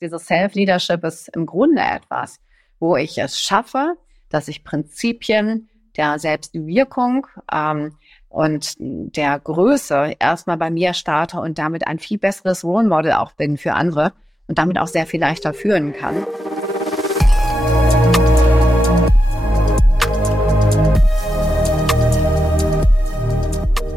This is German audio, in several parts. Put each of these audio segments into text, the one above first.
Dieses Self-Leadership ist im Grunde etwas, wo ich es schaffe, dass ich Prinzipien der Selbstwirkung ähm, und der Größe erstmal bei mir starte und damit ein viel besseres Role Model auch bin für andere und damit auch sehr viel leichter führen kann.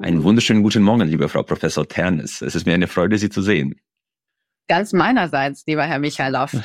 Einen wunderschönen guten Morgen, liebe Frau Professor Ternes. Es ist mir eine Freude, Sie zu sehen. Ganz meinerseits, lieber Herr Michalow.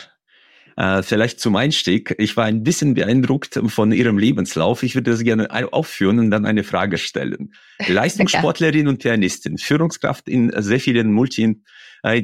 Äh, vielleicht zum Einstieg. Ich war ein bisschen beeindruckt von Ihrem Lebenslauf. Ich würde das gerne aufführen und dann eine Frage stellen. Leistungssportlerin und Pianistin, Führungskraft in sehr vielen multi äh,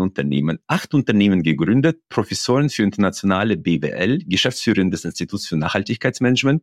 Unternehmen. Acht Unternehmen gegründet, Professorin für internationale BWL, Geschäftsführerin des Instituts für Nachhaltigkeitsmanagement,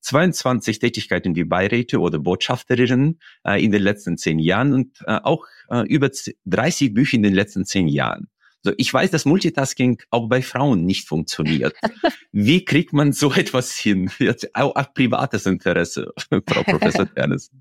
22 Tätigkeiten wie Beiräte oder Botschafterinnen äh, in den letzten zehn Jahren und äh, auch äh, über 30 Bücher in den letzten zehn Jahren. So, ich weiß, dass Multitasking auch bei Frauen nicht funktioniert. Wie kriegt man so etwas hin? Auch, auch privates Interesse, Frau Professor Ernest.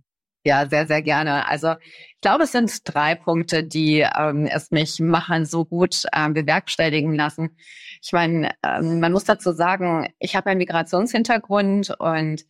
Ja, sehr, sehr gerne. Also ich glaube, es sind drei Punkte, die ähm, es mich machen so gut ähm, bewerkstelligen lassen. Ich meine, ähm, man muss dazu sagen, ich habe einen Migrationshintergrund und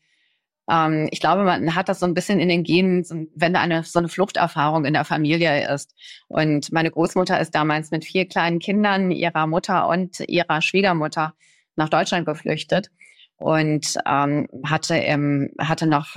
ähm, ich glaube, man hat das so ein bisschen in den Genen, wenn da eine so eine Fluchterfahrung in der Familie ist. Und meine Großmutter ist damals mit vier kleinen Kindern, ihrer Mutter und ihrer Schwiegermutter nach Deutschland geflüchtet und ähm, hatte im, hatte noch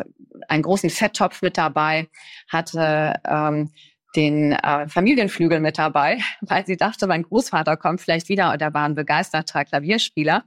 einen großen Fetttopf mit dabei, hatte ähm, den äh, Familienflügel mit dabei, weil sie dachte, mein Großvater kommt vielleicht wieder und er war ein begeisterter Klavierspieler.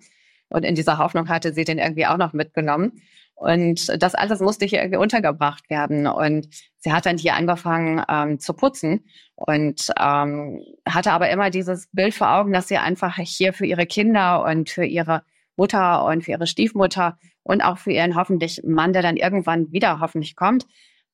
Und in dieser Hoffnung hatte sie den irgendwie auch noch mitgenommen. Und das alles musste hier irgendwie untergebracht werden. Und sie hat dann hier angefangen ähm, zu putzen und ähm, hatte aber immer dieses Bild vor Augen, dass sie einfach hier für ihre Kinder und für ihre Mutter und für ihre Stiefmutter und auch für ihren hoffentlich Mann, der dann irgendwann wieder hoffentlich kommt,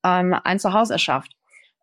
ähm, ein Zuhause schafft.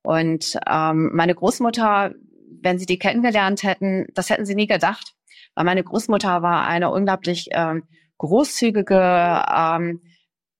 Und ähm, meine Großmutter, wenn sie die kennengelernt hätten, das hätten sie nie gedacht. Weil meine Großmutter war eine unglaublich ähm, großzügige, ähm,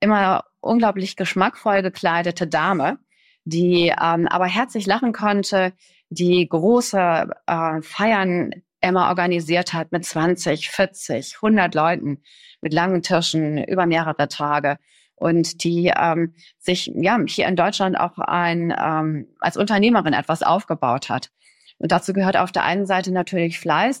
immer unglaublich geschmackvoll gekleidete Dame, die ähm, aber herzlich lachen konnte, die große äh, Feiern Emma organisiert hat mit 20, 40, 100 Leuten, mit langen Tischen über mehrere Tage und die ähm, sich ja hier in Deutschland auch ein ähm, als Unternehmerin etwas aufgebaut hat. Und dazu gehört auf der einen Seite natürlich Fleiß,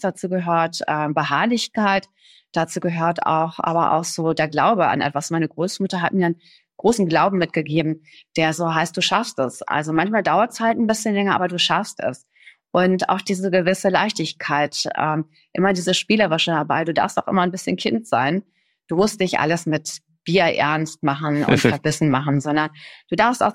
dazu gehört äh, Beharrlichkeit, dazu gehört auch aber auch so der Glaube an etwas. Meine Großmutter hat mir einen großen Glauben mitgegeben, der so heißt, du schaffst es. Also manchmal dauert es halt ein bisschen länger, aber du schaffst es und auch diese gewisse Leichtigkeit, ähm, immer diese Spielerische dabei. Du darfst auch immer ein bisschen Kind sein. Du musst nicht alles mit Bier ernst machen und verbissen machen, sondern du darfst auch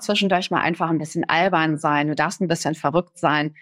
zwischendurch mal einfach ein bisschen albern sein. Du darfst ein bisschen verrückt sein.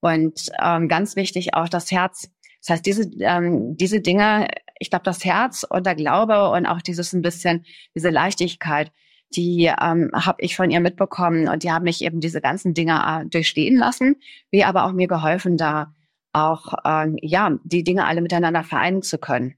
Und ähm, ganz wichtig auch das Herz. Das heißt, diese, ähm, diese Dinge, ich glaube, das Herz und der Glaube und auch dieses ein bisschen, diese Leichtigkeit, die ähm, habe ich von ihr mitbekommen und die haben mich eben diese ganzen Dinge äh, durchstehen lassen, wie aber auch mir geholfen, da auch ähm, ja die Dinge alle miteinander vereinen zu können.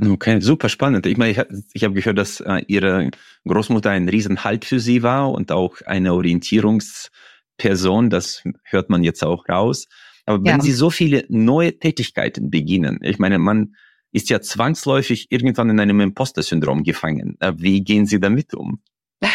Okay, super spannend. Ich meine, ich, ich habe gehört, dass äh, Ihre Großmutter ein Riesenhalt für Sie war und auch eine Orientierungsperson. Das hört man jetzt auch raus. Aber wenn ja. Sie so viele neue Tätigkeiten beginnen, ich meine, man ist ja zwangsläufig irgendwann in einem Imposter-Syndrom gefangen. Wie gehen Sie damit um?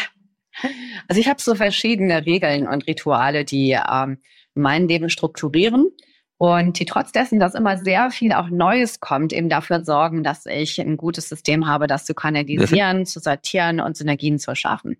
Also ich habe so verschiedene Regeln und Rituale, die ähm, mein Leben strukturieren und die trotz dessen, dass immer sehr viel auch Neues kommt, eben dafür sorgen, dass ich ein gutes System habe, das zu kanalisieren, zu sortieren und Synergien zu schaffen.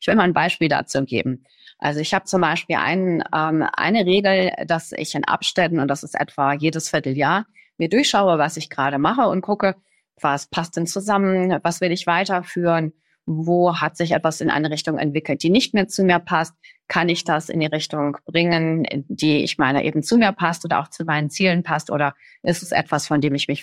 Ich will mal ein Beispiel dazu geben. Also ich habe zum Beispiel ein, ähm, eine Regel, dass ich in Abständen, und das ist etwa jedes Vierteljahr, mir durchschaue, was ich gerade mache und gucke, was passt denn zusammen, was will ich weiterführen, wo hat sich etwas in eine Richtung entwickelt, die nicht mehr zu mir passt, kann ich das in die Richtung bringen, die ich meine eben zu mir passt oder auch zu meinen Zielen passt oder ist es etwas, von dem ich mich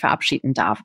verabschieden darf.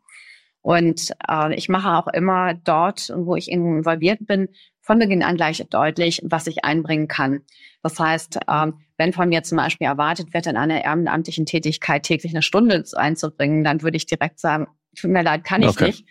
Und äh, ich mache auch immer dort, wo ich involviert bin, von Beginn an gleich deutlich, was ich einbringen kann. Das heißt, ähm, wenn von mir zum Beispiel erwartet wird, in einer ehrenamtlichen Tätigkeit täglich eine Stunde einzubringen, dann würde ich direkt sagen, tut mir leid, kann ich okay. nicht.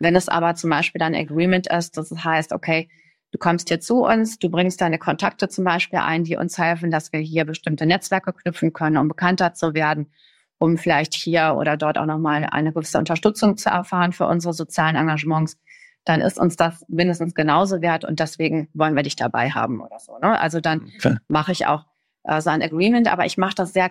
Wenn es aber zum Beispiel dann Agreement ist, das heißt, okay, Du kommst hier zu uns, du bringst deine Kontakte zum Beispiel ein, die uns helfen, dass wir hier bestimmte Netzwerke knüpfen können, um bekannter zu werden, um vielleicht hier oder dort auch nochmal eine gewisse Unterstützung zu erfahren für unsere sozialen Engagements. Dann ist uns das mindestens genauso wert und deswegen wollen wir dich dabei haben oder so. Ne? Also dann okay. mache ich auch äh, so ein Agreement, aber ich mache das sehr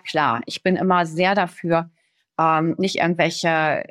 klar. Ich bin immer sehr dafür, ähm, nicht irgendwelche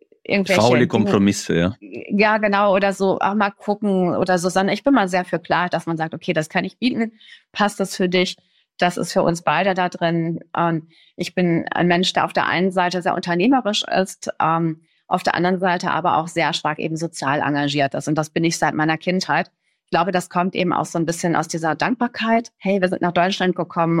irgendwelche faule Kompromisse, ja. Ja, genau, oder so, auch mal gucken oder so, sondern ich bin mal sehr für klar, dass man sagt, okay, das kann ich bieten, passt das für dich? Das ist für uns beide da drin. Und ich bin ein Mensch, der auf der einen Seite sehr unternehmerisch ist, ähm, auf der anderen Seite aber auch sehr stark eben sozial engagiert ist. Und das bin ich seit meiner Kindheit. Ich glaube, das kommt eben auch so ein bisschen aus dieser Dankbarkeit. Hey, wir sind nach Deutschland gekommen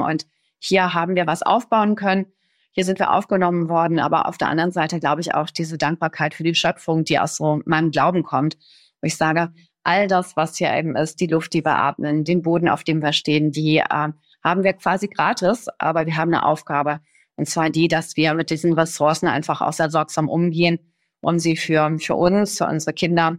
und hier haben wir was aufbauen können hier sind wir aufgenommen worden, aber auf der anderen Seite glaube ich auch diese Dankbarkeit für die Schöpfung, die aus so meinem Glauben kommt, wo ich sage, all das, was hier eben ist, die Luft, die wir atmen, den Boden, auf dem wir stehen, die äh, haben wir quasi gratis, aber wir haben eine Aufgabe. Und zwar die, dass wir mit diesen Ressourcen einfach auch sehr sorgsam umgehen, um sie für, für uns, für unsere Kinder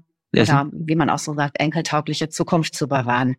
oder, wie man auch so sagt, enkeltaugliche Zukunft zu bewahren.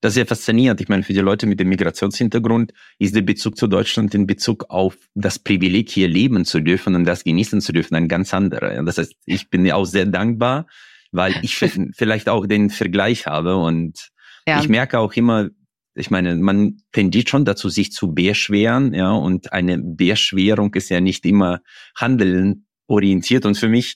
Das ist ja faszinierend. Ich meine, für die Leute mit dem Migrationshintergrund ist der Bezug zu Deutschland in Bezug auf das Privileg, hier leben zu dürfen und das genießen zu dürfen, ein ganz anderer. Das heißt, ich bin ja auch sehr dankbar, weil ich vielleicht auch den Vergleich habe und ja. ich merke auch immer, ich meine, man tendiert schon dazu, sich zu beschweren, ja, und eine Beschwerung ist ja nicht immer handeln orientiert und für mich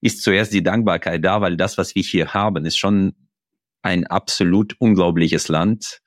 ist zuerst die Dankbarkeit da, weil das, was wir hier haben, ist schon ein absolut unglaubliches Land.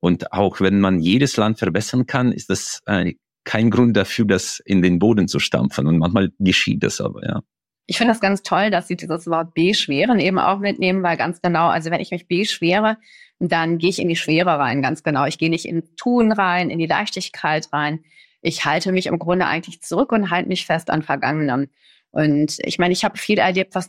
Und auch wenn man jedes Land verbessern kann, ist das äh, kein Grund dafür, das in den Boden zu stampfen. Und manchmal geschieht das aber, ja. Ich finde das ganz toll, dass Sie dieses Wort beschweren eben auch mitnehmen, weil ganz genau, also wenn ich mich beschwere, dann gehe ich in die Schwere rein, ganz genau. Ich gehe nicht in Tun rein, in die Leichtigkeit rein. Ich halte mich im Grunde eigentlich zurück und halte mich fest an Vergangenem. Und ich meine, ich habe viel erlebt, was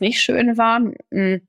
nicht schön war. Hm,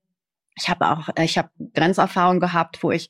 ich habe auch, äh, ich habe Grenzerfahrungen gehabt, wo ich,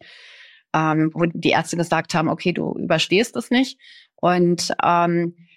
ähm, wo die Ärzte gesagt haben, okay, du überstehst es nicht. Und ähm, äh,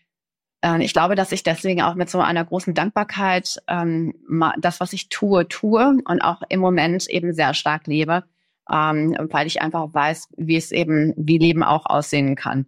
ich glaube, dass ich deswegen auch mit so einer großen Dankbarkeit ähm, das, was ich tue, tue und auch im Moment eben sehr stark lebe, ähm, weil ich einfach weiß, wie es eben, wie Leben auch aussehen kann.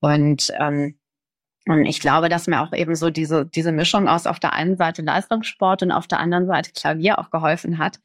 Und ähm, und ich glaube, dass mir auch eben so diese, diese Mischung aus auf der einen Seite Leistungssport und auf der anderen Seite Klavier auch geholfen hat,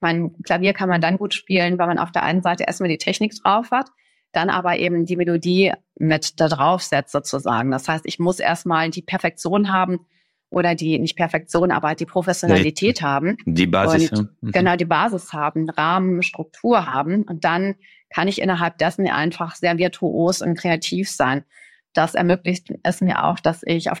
mein Klavier kann man dann gut spielen, weil man auf der einen Seite erstmal die Technik drauf hat, dann aber eben die Melodie mit da drauf setzt sozusagen. Das heißt, ich muss erstmal die Perfektion haben oder die, nicht Perfektion, aber die Professionalität nee, haben. Die Basis. Und ja. mhm. Genau, die Basis haben, Rahmen, Struktur haben. Und dann kann ich innerhalb dessen einfach sehr virtuos und kreativ sein. Das ermöglicht es mir auch, dass ich auf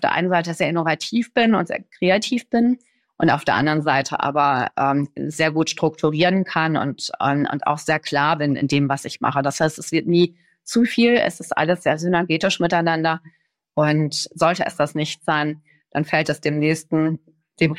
der einen Seite sehr innovativ bin und sehr kreativ bin und auf der anderen Seite aber ähm, sehr gut strukturieren kann und, und, und auch sehr klar bin in dem, was ich mache. Das heißt, es wird nie zu viel, es ist alles sehr synergetisch miteinander und sollte es das nicht sein, dann fällt es dem nächsten, dem,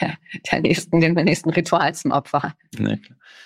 der, der nächsten, dem nächsten Ritual zum Opfer. Nee.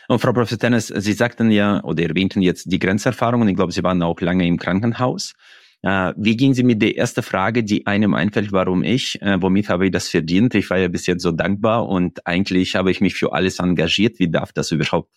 Und Frau Professor Tennis, Sie sagten ja oder erwähnten jetzt die Grenzerfahrungen. Ich glaube, Sie waren auch lange im Krankenhaus. Äh, wie gehen Sie mit der ersten Frage, die einem einfällt, warum ich? Äh, womit habe ich das verdient? Ich war ja bis jetzt so dankbar und eigentlich habe ich mich für alles engagiert. Wie darf das überhaupt?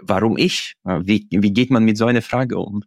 Warum ich? Äh, wie, wie geht man mit so einer Frage um?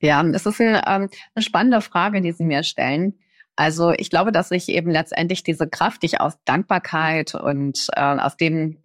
Ja, das ist eine, ähm, eine spannende Frage, die Sie mir stellen. Also ich glaube, dass ich eben letztendlich diese Kraft, die ich aus Dankbarkeit und äh, aus dem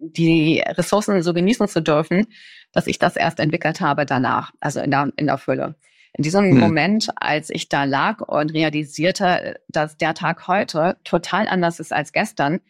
die Ressourcen so genießen zu dürfen, dass ich das erst entwickelt habe danach, also in der, in der Fülle. In diesem hm. Moment, als ich da lag und realisierte, dass der Tag heute total anders ist als gestern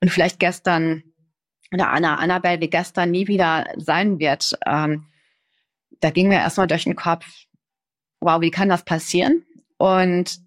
und vielleicht gestern oder Anna, Annabelle wie gestern nie wieder sein wird, ähm, da ging mir erstmal durch den Kopf, wow, wie kann das passieren? Und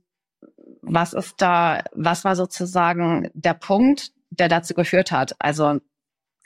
was ist da, was war sozusagen der Punkt, der dazu geführt hat? Also,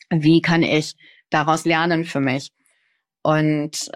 wie kann ich daraus lernen für mich? Und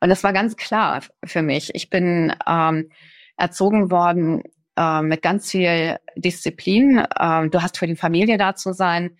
und das war ganz klar für mich. Ich bin ähm, erzogen worden äh, mit ganz viel Disziplin. Ähm, du hast für die Familie da zu sein.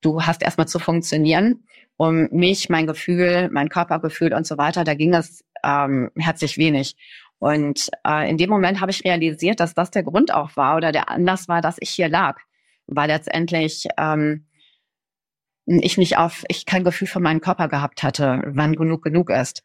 Du hast erstmal zu funktionieren. Um mich, mein Gefühl, mein Körpergefühl und so weiter, da ging es ähm, herzlich wenig. Und äh, in dem Moment habe ich realisiert, dass das der Grund auch war oder der Anlass war, dass ich hier lag. Weil letztendlich ähm, ich nicht auf, ich kein Gefühl für meinen Körper gehabt hatte, wann genug genug ist.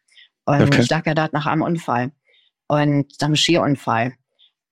Und okay. ich lag ja dort nach einem Unfall und einem Skiunfall.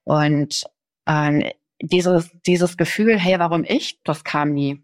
Und äh, dieses, dieses Gefühl, hey, warum ich, das kam nie.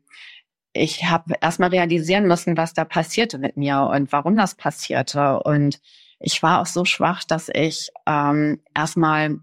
Ich habe erstmal realisieren müssen, was da passierte mit mir und warum das passierte. Und ich war auch so schwach, dass ich ähm, erstmal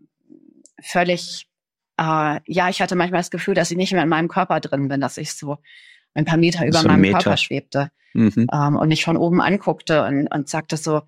völlig, äh, ja, ich hatte manchmal das Gefühl, dass ich nicht mehr in meinem Körper drin bin, dass ich so ein paar Meter über so meinem Meter. Körper schwebte mhm. ähm, und mich von oben anguckte und, und sagte so,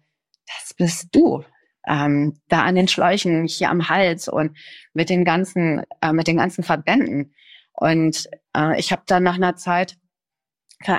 das bist du. Ähm, da an den Schläuchen, hier am Hals und mit den ganzen, äh, mit den ganzen Verbänden. Und äh, ich habe dann nach einer Zeit,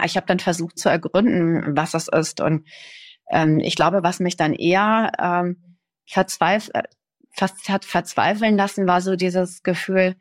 ich habe dann versucht zu ergründen, was das ist. Und ähm, ich glaube, was mich dann eher ähm, verzweifelt, äh, fast hat verzweifeln lassen, war so dieses Gefühl,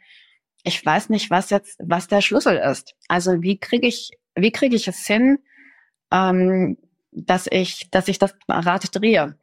ich weiß nicht, was jetzt, was der Schlüssel ist. Also wie kriege ich, wie kriege ich es hin, ähm, dass ich, dass ich das Rad drehe.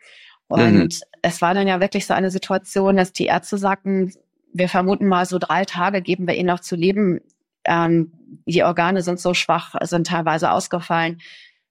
Und mhm. es war dann ja wirklich so eine Situation, dass die Ärzte sagten, wir vermuten mal so drei Tage geben wir ihnen noch zu leben. Ähm, die Organe sind so schwach, sind teilweise ausgefallen.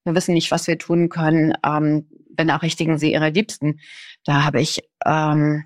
Wir wissen nicht, was wir tun können. Ähm, benachrichtigen Sie Ihre Liebsten. Da habe ich, ähm,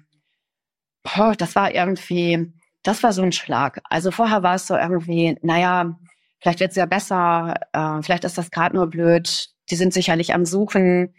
boah, das war irgendwie, das war so ein Schlag. Also vorher war es so irgendwie, naja, vielleicht wird es ja besser, äh, vielleicht ist das gerade nur blöd, die sind sicherlich am Suchen,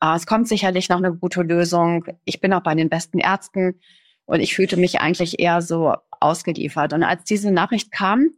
äh, es kommt sicherlich noch eine gute Lösung. Ich bin auch bei den besten Ärzten und ich fühlte mich eigentlich eher so ausgeliefert. Und als diese Nachricht kam,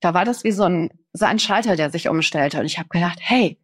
da war das wie so ein, so ein Schalter, der sich umstellte. Und ich habe gedacht, hey,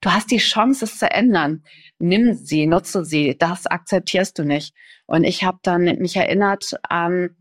du hast die Chance, es zu ändern. Nimm sie, nutze sie. Das akzeptierst du nicht. Und ich habe dann mich erinnert an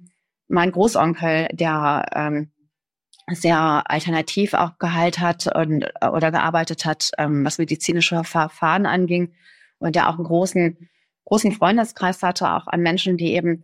mein Großonkel, der ähm, sehr alternativ auch geheilt hat und, oder gearbeitet hat, ähm, was medizinische Verfahren anging und der auch einen großen, großen Freundeskreis hatte, auch an Menschen, die eben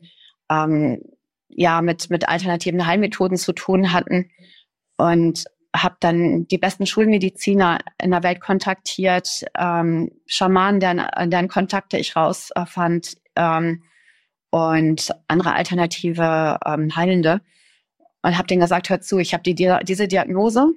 ähm, ja mit, mit alternativen Heilmethoden zu tun hatten und habe dann die besten Schulmediziner in der Welt kontaktiert, ähm, Schamanen, deren, deren Kontakte ich rausfand, ähm, und andere alternative ähm, Heilende und habe denen gesagt, hört zu, ich habe die, diese Diagnose,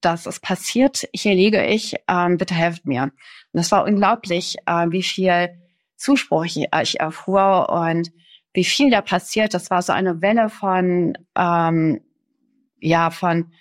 das ist passiert, hier liege ich, ähm, bitte helft mir. Und es war unglaublich, äh, wie viel Zuspruch ich, äh, ich erfuhr und wie viel da passiert. Das war so eine Welle von, ähm, ja, von,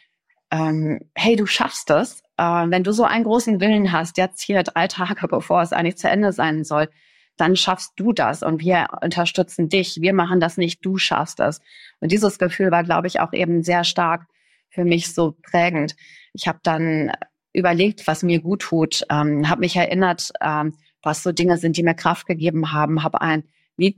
ähm, hey, du schaffst es. Äh, wenn du so einen großen Willen hast, jetzt hier drei Tage, bevor es eigentlich zu Ende sein soll, dann schaffst du das und wir unterstützen dich. Wir machen das nicht, du schaffst das. Und dieses Gefühl war, glaube ich, auch eben sehr stark für mich so prägend. Ich habe dann überlegt, was mir gut tut, ähm, habe mich erinnert, ähm, was so Dinge sind, die mir Kraft gegeben haben, habe ein Lied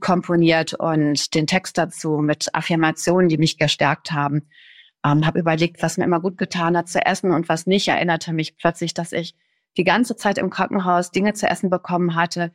komponiert und den Text dazu mit Affirmationen, die mich gestärkt haben. Ähm, habe überlegt, was mir immer gut getan hat zu essen und was nicht. Erinnerte mich plötzlich, dass ich die ganze Zeit im Krankenhaus Dinge zu essen bekommen hatte,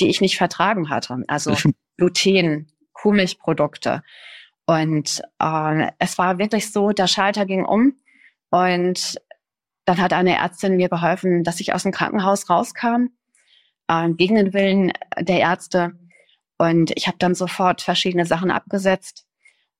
die ich nicht vertragen hatte. Also Gluten, Kuhmilchprodukte. Und äh, es war wirklich so, der Schalter ging um und dann hat eine Ärztin mir geholfen, dass ich aus dem Krankenhaus rauskam, äh, gegen den Willen der Ärzte. Und ich habe dann sofort verschiedene Sachen abgesetzt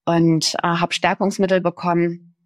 und äh, habe Stärkungsmittel bekommen.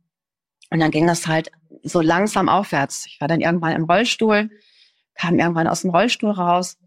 Und dann ging das halt so langsam aufwärts. Ich war dann irgendwann im Rollstuhl, kam irgendwann aus dem Rollstuhl raus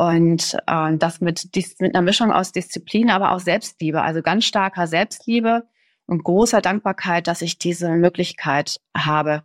und äh, das mit, mit einer Mischung aus Disziplin, aber auch Selbstliebe, also ganz starker Selbstliebe und großer Dankbarkeit, dass ich diese Möglichkeit habe,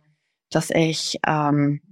dass ich, ähm,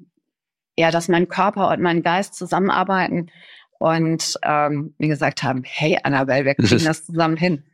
ja, dass mein Körper und mein Geist zusammenarbeiten und ähm, wie gesagt haben, hey Annabelle, wir kriegen das zusammen hin.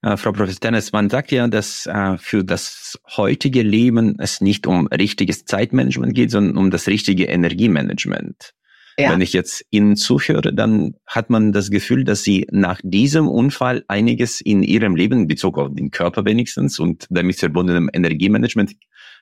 Äh, Frau Professor Dennis, man sagt ja, dass äh, für das heutige Leben es nicht um richtiges Zeitmanagement geht, sondern um das richtige Energiemanagement. Ja. Wenn ich jetzt Ihnen zuhöre, dann hat man das Gefühl, dass Sie nach diesem Unfall einiges in Ihrem Leben, in Bezug auf den Körper wenigstens und damit verbundenem Energiemanagement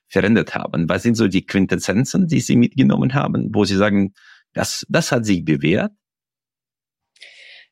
verändert haben. Was sind so die Quintessenzen, die Sie mitgenommen haben, wo Sie sagen, das, das hat sich bewährt?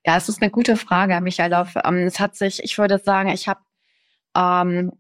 Ja, es ist eine gute Frage, Michael. Ähm, es hat sich, ich würde sagen, ich habe ähm,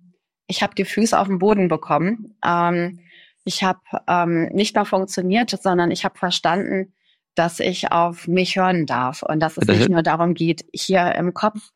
ich habe die Füße auf den Boden bekommen. Ähm, ich habe ähm, nicht nur funktioniert, sondern ich habe verstanden, dass ich auf mich hören darf und dass es nicht nur darum geht, hier im Kopf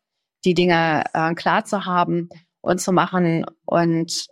die Dinge äh, klar zu haben und zu machen und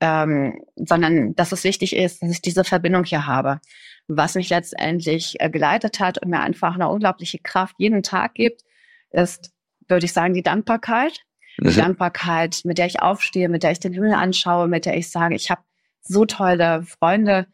ähm, sondern dass es wichtig ist, dass ich diese Verbindung hier habe. Was mich letztendlich äh, geleitet hat und mir einfach eine unglaubliche Kraft jeden Tag gibt, ist, würde ich sagen, die Dankbarkeit. Die. Dankbarkeit, mit der ich aufstehe, mit der ich den Himmel anschaue, mit der ich sage, ich habe so tolle Freunde,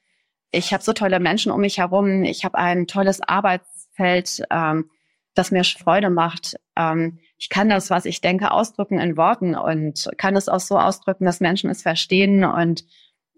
ich habe so tolle Menschen um mich herum, ich habe ein tolles Arbeitsfeld, ähm, das mir Freude macht. Ähm, ich kann das, was ich denke, ausdrücken in Worten und kann es auch so ausdrücken, dass Menschen es verstehen und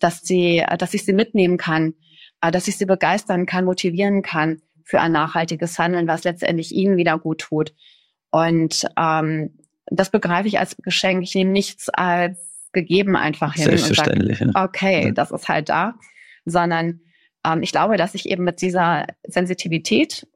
dass sie, dass ich sie mitnehmen kann, äh, dass ich sie begeistern kann, motivieren kann für ein nachhaltiges Handeln, was letztendlich ihnen wieder gut tut. Und ähm, das begreife ich als Geschenk. Ich nehme nichts als gegeben einfach hin und sage, okay, ja. das ist halt da, sondern ähm, ich glaube, dass ich eben mit dieser Sensitivität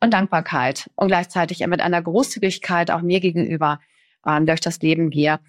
und Dankbarkeit und gleichzeitig mit einer Großzügigkeit auch mir gegenüber ähm, durch das Leben gehe.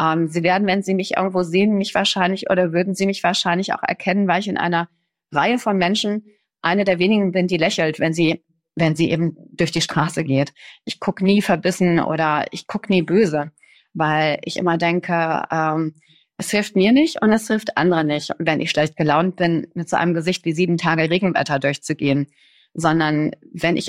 Ähm, sie werden, wenn Sie mich irgendwo sehen, mich wahrscheinlich oder würden Sie mich wahrscheinlich auch erkennen, weil ich in einer Reihe von Menschen eine der wenigen bin, die lächelt, wenn sie wenn sie eben durch die Straße geht. Ich gucke nie verbissen oder ich gucke nie böse, weil ich immer denke, ähm, es hilft mir nicht und es hilft anderen nicht, wenn ich schlecht gelaunt bin, mit so einem Gesicht wie sieben Tage Regenwetter durchzugehen sondern wenn ich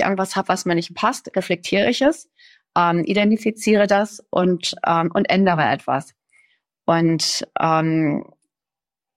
irgendwas habe, was mir nicht passt, reflektiere ich es, ähm, identifiziere das und, ähm, und ändere etwas. Und ähm,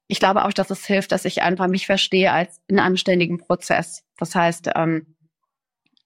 ich glaube auch, dass es hilft, dass ich einfach mich verstehe als einen anständigen Prozess. Das heißt, ähm,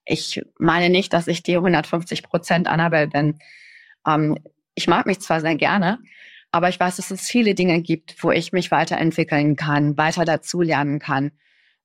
ich meine nicht, dass ich die 150 Prozent Annabelle bin. Ähm, ich mag mich zwar sehr gerne, aber ich weiß, dass es viele Dinge gibt, wo ich mich weiterentwickeln kann, weiter dazulernen kann.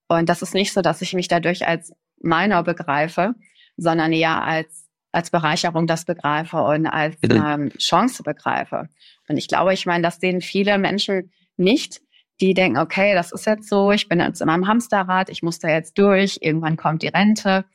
Und das ist nicht so, dass ich mich dadurch als meiner begreife, sondern eher als, als Bereicherung das begreife und als ähm, Chance begreife. Und ich glaube, ich meine, das sehen viele Menschen nicht, die denken, okay, das ist jetzt so, ich bin jetzt in meinem Hamsterrad, ich muss da jetzt durch, irgendwann kommt die Rente,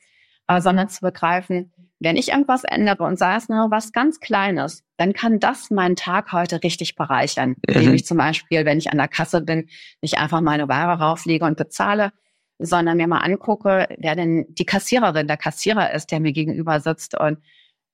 äh, sondern zu begreifen, wenn ich irgendwas ändere und sei es nur was ganz Kleines, dann kann das meinen Tag heute richtig bereichern. Mhm. Indem ich zum Beispiel, wenn ich an der Kasse bin, nicht einfach meine Ware rauflege und bezahle, sondern mir mal angucke, wer denn die Kassiererin, der Kassierer ist, der mir gegenüber sitzt und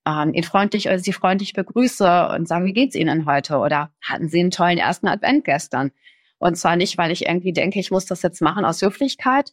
ähm, ihn freundlich oder sie freundlich begrüße und sage, wie geht's Ihnen heute? Oder hatten Sie einen tollen ersten Advent gestern? Und zwar nicht, weil ich irgendwie denke, ich muss das jetzt machen aus Höflichkeit,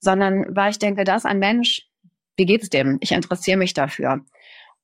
sondern weil ich denke, das ist ein Mensch, wie geht's dem? Ich interessiere mich dafür.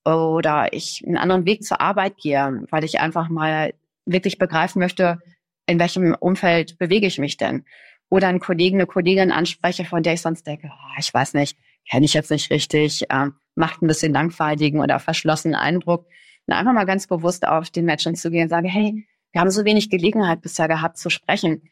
Oder ich einen anderen Weg zur Arbeit gehe, weil ich einfach mal wirklich begreifen möchte, in welchem Umfeld bewege ich mich denn? oder einen Kollegen, eine Kollegin anspreche, von der ich sonst denke, oh, ich weiß nicht, kenne ich jetzt nicht richtig, äh, macht ein bisschen langweiligen oder verschlossenen Eindruck. Und einfach mal ganz bewusst auf den Menschen zu gehen und sage, hey, wir haben so wenig Gelegenheit bisher gehabt zu sprechen.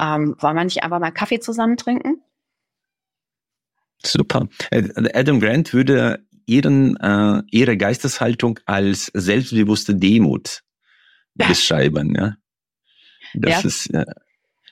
Ähm, wollen wir nicht einfach mal Kaffee zusammen trinken? Super. Adam Grant würde ihren, äh, ihre Geisteshaltung als selbstbewusste Demut ja. beschreiben. Ja? Das ja. ist äh,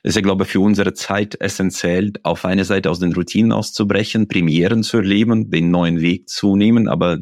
ist ja, glaube ich, für unsere Zeit essentiell, auf einer Seite aus den Routinen auszubrechen, Premieren zu erleben, den neuen Weg zu nehmen, aber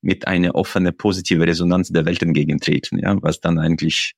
mit einer offenen, positive Resonanz der Welt entgegentreten, ja, was dann eigentlich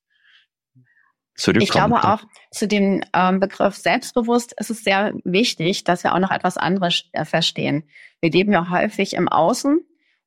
zurückkommt. Ich glaube auch zu dem ähm, Begriff selbstbewusst ist es sehr wichtig, dass wir auch noch etwas anderes äh, verstehen. Wir leben ja häufig im Außen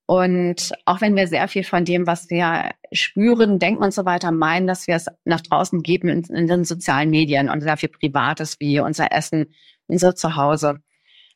und auch wenn wir sehr viel von dem, was wir spüren, denken und so weiter, meinen, dass wir es nach draußen geben in, in den sozialen Medien und sehr viel Privates wie unser Essen, unser Zuhause.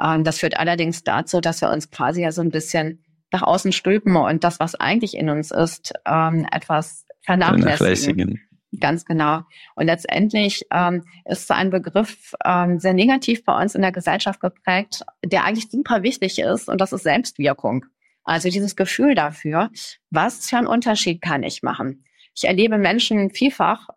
Ähm, das führt allerdings dazu, dass wir uns quasi ja so ein bisschen nach außen stülpen und das, was eigentlich in uns ist, ähm, etwas vernachlässigen. Ganz genau. Und letztendlich ähm, ist so ein Begriff ähm, sehr negativ bei uns in der Gesellschaft geprägt, der eigentlich super wichtig ist und das ist Selbstwirkung. Also dieses Gefühl dafür, was für einen Unterschied kann ich machen? Ich erlebe Menschen vielfach,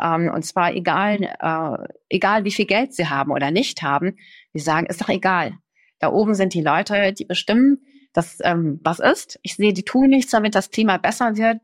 ähm, und zwar egal, äh, egal wie viel Geld sie haben oder nicht haben, die sagen, ist doch egal. Da oben sind die Leute, die bestimmen, dass ähm, was ist. Ich sehe, die tun nichts, damit das Klima besser wird.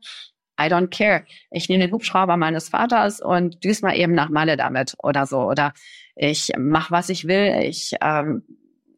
I don't care. Ich nehme den Hubschrauber meines Vaters und düse mal eben nach Malle damit oder so. Oder ich mache, was ich will. Ich, ähm,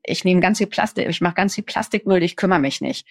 ich nehme ganz viel Plastik, ich mache ganz viel Plastikmüll, ich kümmere mich nicht.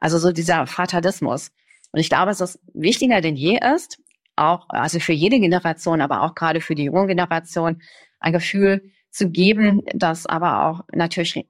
Also so dieser Fatalismus. Und ich glaube, dass es wichtiger denn je ist, auch, also für jede Generation, aber auch gerade für die junge Generation, ein Gefühl zu geben, das aber auch natürlich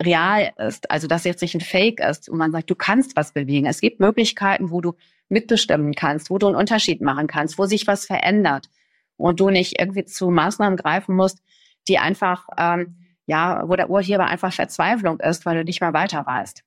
real ist. Also, dass jetzt nicht ein Fake ist und man sagt, du kannst was bewegen. Es gibt Möglichkeiten, wo du mitbestimmen kannst, wo du einen Unterschied machen kannst, wo sich was verändert. und du nicht irgendwie zu Maßnahmen greifen musst, die einfach, ähm, ja, wo der Urheber einfach Verzweiflung ist, weil du nicht mehr weiter weißt.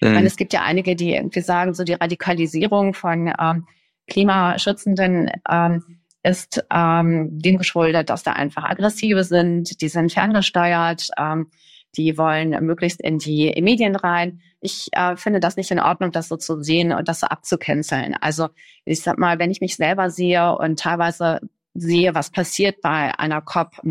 Mhm. Weil es gibt ja einige, die irgendwie sagen, so die Radikalisierung von ähm, Klimaschützenden ähm, ist ähm, dem geschuldet, dass da einfach aggressive sind, die sind ferngesteuert, ähm, die wollen möglichst in die Medien rein. Ich äh, finde das nicht in Ordnung, das so zu sehen und das so abzucanceln. Also ich sag mal, wenn ich mich selber sehe und teilweise sehe, was passiert bei einer COP im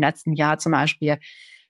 letzten Jahr zum Beispiel,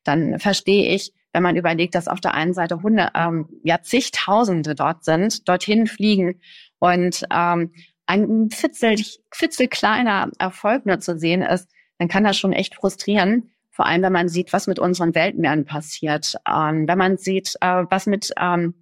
dann verstehe ich, wenn man überlegt, dass auf der einen Seite Hunde, ähm, ja zigtausende dort sind, dorthin fliegen und ähm, ein Fitzel, Fitzel kleiner Erfolg nur zu sehen ist, dann kann das schon echt frustrieren. Vor allem, wenn man sieht, was mit unseren Weltmeeren passiert, ähm, wenn man sieht, äh, was mit ähm,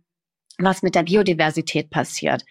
was mit der Biodiversität passiert.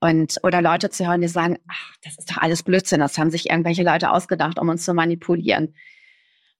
Und, oder Leute zu hören, die sagen, ach, das ist doch alles Blödsinn, das haben sich irgendwelche Leute ausgedacht, um uns zu manipulieren.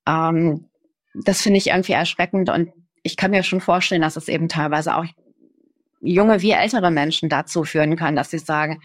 Ähm, das finde ich irgendwie erschreckend und ich kann mir schon vorstellen, dass es eben teilweise auch junge wie ältere Menschen dazu führen kann, dass sie sagen,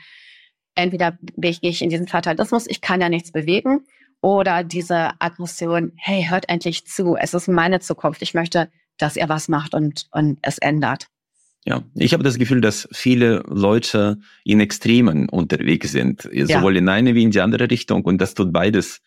entweder gehe ich in diesen Fatalismus, ich kann ja nichts bewegen, oder diese Aggression, hey, hört endlich zu, es ist meine Zukunft, ich möchte, dass ihr was macht und, und es ändert. Ja, ich habe das Gefühl, dass viele Leute in Extremen unterwegs sind, sowohl ja. in eine wie in die andere Richtung und das tut beides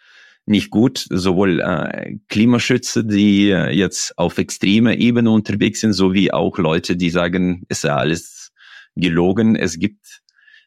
nicht gut, sowohl äh, Klimaschützer, die äh, jetzt auf extremer Ebene unterwegs sind, sowie auch Leute, die sagen, es ist ja alles gelogen, es gibt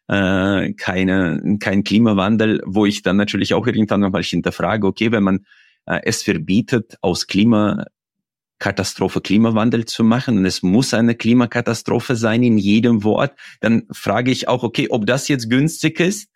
äh, keine, kein Klimawandel, wo ich dann natürlich auch irgendwann nochmal hinterfrage, okay, wenn man äh, es verbietet, aus Klimakatastrophe Klimawandel zu machen und es muss eine Klimakatastrophe sein in jedem Wort, dann frage ich auch, okay, ob das jetzt günstig ist.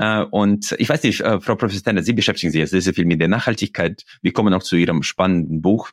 Uh, und ich weiß nicht, uh, Frau Professor Sie beschäftigen sich jetzt sehr, sehr viel mit der Nachhaltigkeit. Wir kommen auch zu Ihrem spannenden Buch.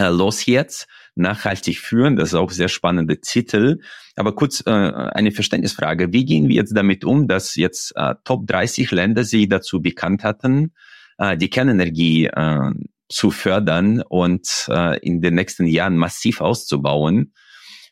Uh, Los jetzt nachhaltig führen. Das ist auch sehr spannende Titel. Aber kurz äh, eine Verständnisfrage. Wie gehen wir jetzt damit um, dass jetzt äh, Top 30 Länder sich dazu bekannt hatten, äh, die Kernenergie äh, zu fördern und äh, in den nächsten Jahren massiv auszubauen?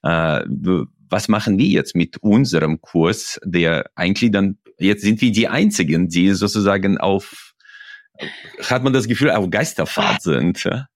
Äh, was machen wir jetzt mit unserem Kurs, der eigentlich dann, jetzt sind wir die Einzigen, die sozusagen auf, hat man das Gefühl, auf Geisterfahrt sind? Ja?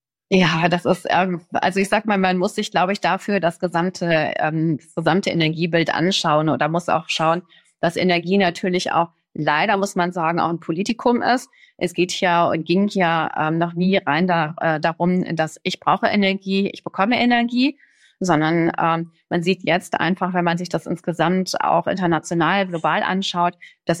Ja, das ist, ähm, also ich sag mal, man muss sich, glaube ich, dafür das gesamte, ähm, das gesamte Energiebild anschauen oder muss auch schauen, dass Energie natürlich auch leider, muss man sagen, auch ein Politikum ist. Es geht ja und ging ja ähm, noch nie rein da, äh, darum, dass ich brauche Energie, ich bekomme Energie, sondern man sieht jetzt einfach, wenn man sich das insgesamt auch international, global anschaut, dass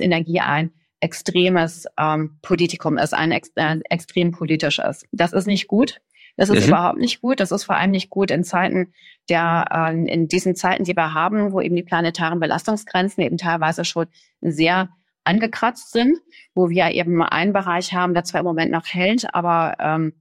Energie ein extremes ähm, Politikum ist, ein ex äh, extrem politisches. Das ist nicht gut. Das ist mhm. überhaupt nicht gut. Das ist vor allem nicht gut in Zeiten der, äh, in diesen Zeiten, die wir haben, wo eben die planetaren Belastungsgrenzen eben teilweise schon sehr angekratzt sind, wo wir eben einen Bereich haben, der zwar im Moment noch hält, aber ähm,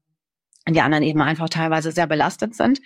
die anderen eben einfach teilweise sehr belastet sind.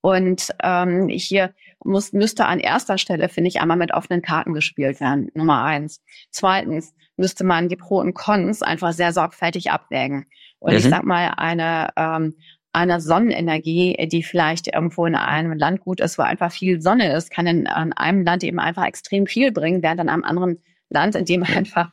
Und ähm, hier muss, müsste an erster Stelle, finde ich, einmal mit offenen Karten gespielt werden. Nummer eins. Zweitens müsste man die Pro und Cons einfach sehr sorgfältig abwägen. Und mhm. ich sag mal, eine, ähm, einer Sonnenenergie, die vielleicht irgendwo in einem Land gut ist, wo einfach viel Sonne ist, kann in, in einem Land eben einfach extrem viel bringen, während in einem anderen Land, in dem einfach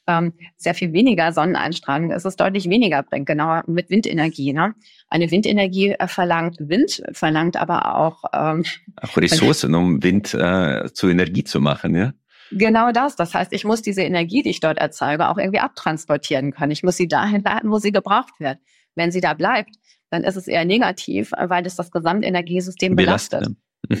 ähm, sehr viel weniger Sonneneinstrahlung ist, es deutlich weniger bringt. Genau mit Windenergie. Ne? Eine Windenergie äh, verlangt Wind, verlangt aber auch ähm, auch Ressourcen, um Wind äh, zu Energie zu machen, ja. Genau das. Das heißt, ich muss diese Energie, die ich dort erzeuge, auch irgendwie abtransportieren können. Ich muss sie dahin leiten, wo sie gebraucht wird. Wenn sie da bleibt, dann ist es eher negativ, weil es das Gesamtenergiesystem belastet. belastet. Mhm.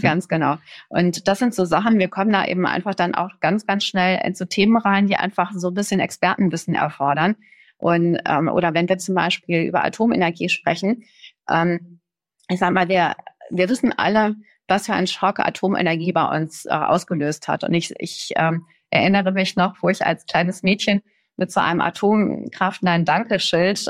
Ganz genau. Und das sind so Sachen, wir kommen da eben einfach dann auch ganz, ganz schnell in so Themen rein, die einfach so ein bisschen Expertenwissen erfordern. Und ähm, oder wenn wir zum Beispiel über Atomenergie sprechen, ähm, ich sag mal, wir, wir wissen alle, was für ein Schock Atomenergie bei uns äh, ausgelöst hat. Und ich, ich ähm, erinnere mich noch, wo ich als kleines Mädchen mit so einem Atomkraft Nein Dankeschild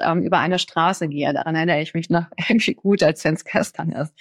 ähm, über eine Straße gehe. Daran erinnere ich mich noch irgendwie gut, als wenn es gestern ist.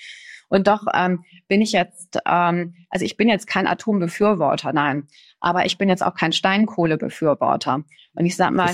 Und doch ähm, bin ich jetzt, ähm, also ich bin jetzt kein Atombefürworter, nein, aber ich bin jetzt auch kein Steinkohlebefürworter. Und ich sag mal,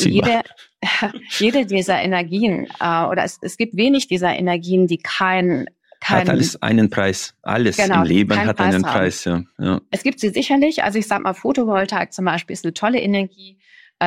jede, jede dieser Energien äh, oder es, es gibt wenig dieser Energien, die kein kein, hat alles einen Preis. Alles genau, im Leben hat Preis einen haben. Preis, ja, ja. Es gibt sie sicherlich. Also ich sag mal, Photovoltaik zum Beispiel ist eine tolle Energie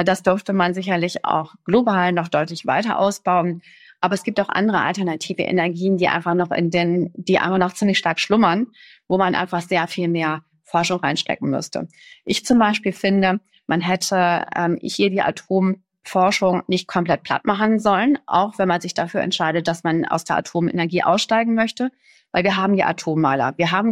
das dürfte man sicherlich auch global noch deutlich weiter ausbauen. Aber es gibt auch andere alternative Energien, die einfach noch in den, die einfach noch ziemlich stark schlummern, wo man einfach sehr viel mehr Forschung reinstecken müsste. Ich zum Beispiel finde, man hätte ähm, hier die Atomforschung nicht komplett platt machen sollen, auch wenn man sich dafür entscheidet, dass man aus der Atomenergie aussteigen möchte, weil wir haben die Atommeiler, wir haben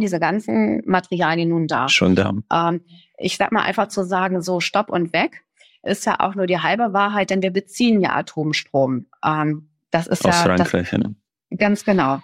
diese ganzen Materialien nun da. Schon da. Ähm, ich sag mal einfach zu sagen, so stopp und weg, ist ja auch nur die halbe Wahrheit, denn wir beziehen ja Atomstrom. Ähm, das ist Aus ja Frankreich, das, ne? ganz genau.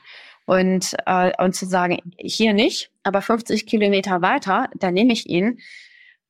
Und, äh, und zu sagen, hier nicht, aber 50 Kilometer weiter, da nehme ich ihn,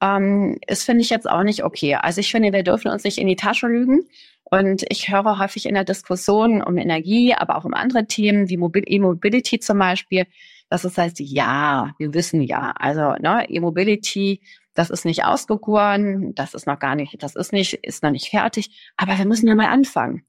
ähm, ist, finde ich jetzt auch nicht okay. Also ich finde, wir dürfen uns nicht in die Tasche lügen. Und ich höre häufig in der Diskussion um Energie, aber auch um andere Themen wie E-Mobility zum Beispiel, dass es heißt, ja, wir wissen ja, also ne, E-Mobility, das ist nicht ausgegoren, das ist noch gar nicht, das ist nicht, ist noch nicht fertig, aber wir müssen ja mal anfangen.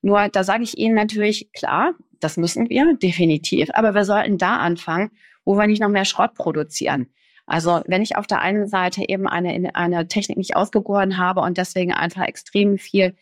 Nur da sage ich Ihnen natürlich, klar, das müssen wir, definitiv, aber wir sollten da anfangen, wo wir nicht noch mehr Schrott produzieren. Also wenn ich auf der einen Seite eben eine, eine Technik nicht ausgegoren habe und deswegen einfach extrem viel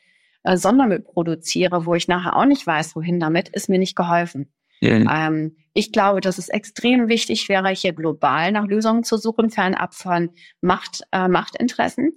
äh, Sondermüll produziere, wo ich nachher auch nicht weiß, wohin damit, ist mir nicht geholfen. Ja. Ähm, ich glaube, dass es extrem wichtig wäre, hier global nach Lösungen zu suchen, fernab von Macht, äh, Machtinteressen.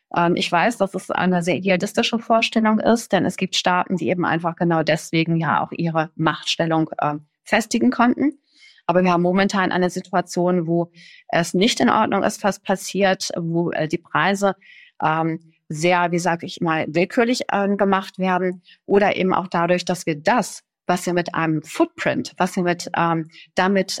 Ähm, ich weiß, dass es eine sehr idealistische Vorstellung ist, denn es gibt Staaten, die eben einfach genau deswegen ja auch ihre Machtstellung äh, festigen konnten. Aber wir haben momentan eine Situation, wo es nicht in Ordnung ist, was passiert, wo äh, die Preise ähm, sehr, wie sage ich mal, willkürlich äh, gemacht werden oder eben auch dadurch, dass wir das, was wir mit einem Footprint, was wir mit ähm, damit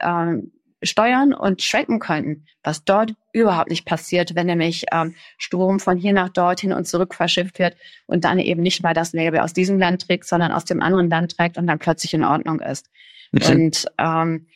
ähm, steuern und tracken könnten, was dort überhaupt nicht passiert, wenn nämlich ähm, Strom von hier nach dorthin und zurück verschifft wird und dann eben nicht mal das Label aus diesem Land trägt, sondern aus dem anderen Land trägt und dann plötzlich in Ordnung ist. Mhm. Und ähm,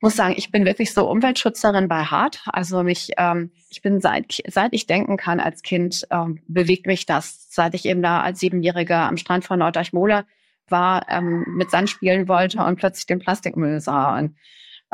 muss sagen, ich bin wirklich so Umweltschützerin bei Hart. Also mich, ähm, ich bin seit seit ich denken kann als Kind ähm, bewegt mich das. Seit ich eben da als Siebenjähriger am Strand von Norddeich-Mola war, ähm, mit Sand spielen wollte und plötzlich den Plastikmüll sah. Und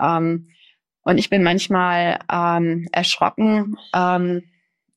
ähm, und ich bin manchmal ähm, erschrocken, ähm,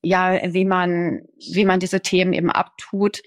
ja, wie man, wie man diese Themen eben abtut.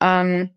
Ähm,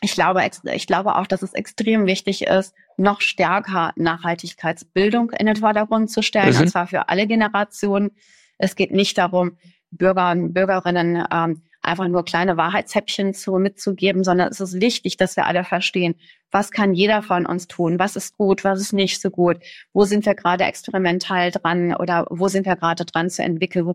ich glaube, ich glaube auch, dass es extrem wichtig ist, noch stärker Nachhaltigkeitsbildung in den Vordergrund zu stellen, mhm. und zwar für alle Generationen. Es geht nicht darum, Bürger und Bürgerinnen ähm, einfach nur kleine Wahrheitshäppchen zu, mitzugeben, sondern es ist wichtig, dass wir alle verstehen, was kann jeder von uns tun, was ist gut, was ist nicht so gut, wo sind wir gerade experimental dran oder wo sind wir gerade dran zu entwickeln, wo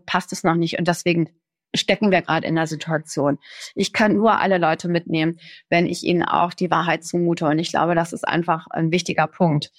passt es noch nicht? Und deswegen stecken wir gerade in der Situation. Ich kann nur alle Leute mitnehmen, wenn ich ihnen auch die Wahrheit zumute. Und ich glaube, das ist einfach ein wichtiger Punkt.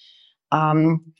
Ähm,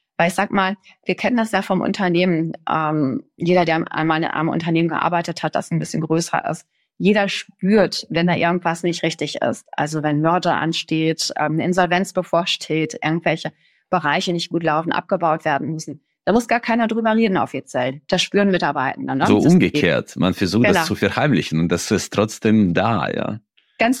weil ich sag mal, wir kennen das ja vom Unternehmen. Ähm, jeder, der einmal in einem Unternehmen gearbeitet hat, das ein bisschen größer ist, jeder spürt, wenn da irgendwas nicht richtig ist. Also wenn Mörder ansteht, ähm, Insolvenz bevorsteht, irgendwelche Bereiche nicht gut laufen, abgebaut werden müssen. Da muss gar keiner drüber reden offiziell. Das spüren Mitarbeitende. Ne? So das umgekehrt. Geht. Man versucht genau. das zu verheimlichen und das ist trotzdem da, ja. Ganz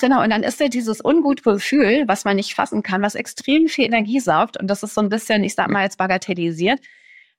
genau. Und dann ist ja dieses ungute Gefühl, was man nicht fassen kann, was extrem viel Energie saugt. Und das ist so ein bisschen, ich sag mal jetzt bagatellisiert.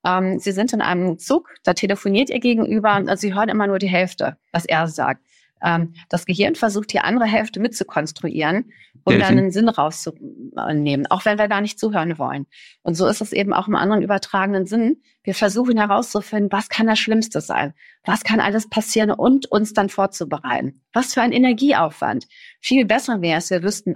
Ähm, Sie sind in einem Zug, da telefoniert Ihr Gegenüber und Sie hören immer nur die Hälfte, was er sagt. Ähm, das Gehirn versucht die andere Hälfte mitzukonstruieren, um ja, dann einen Sinn rauszunehmen, auch wenn wir da nicht zuhören wollen. Und so ist es eben auch im anderen übertragenen Sinn. Wir versuchen herauszufinden, was kann das Schlimmste sein? Was kann alles passieren und uns dann vorzubereiten? Was für ein Energieaufwand? Viel besser wäre es, wir wüssten,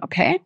okay,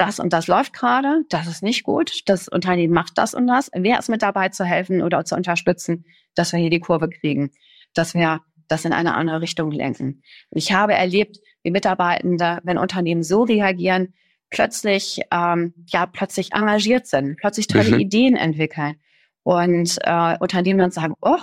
das und das läuft gerade, das ist nicht gut, das Unternehmen macht das und das. Wer ist mit dabei zu helfen oder zu unterstützen, dass wir hier die Kurve kriegen? Dass wir das in eine andere Richtung lenken. Und ich habe erlebt, wie Mitarbeitende, wenn Unternehmen so reagieren, plötzlich ähm, ja plötzlich engagiert sind, plötzlich tolle mhm. Ideen entwickeln und äh, Unternehmen dann sagen, oh,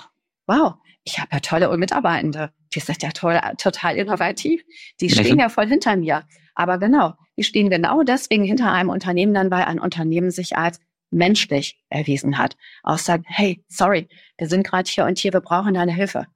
wow, ich habe ja tolle Mitarbeitende, die sind ja toll, total innovativ, die stehen ja voll hinter mir. Aber genau, die stehen genau deswegen hinter einem Unternehmen dann, weil ein Unternehmen sich als menschlich erwiesen hat. Auch sagt, hey, sorry, wir sind gerade hier und hier, wir brauchen deine Hilfe.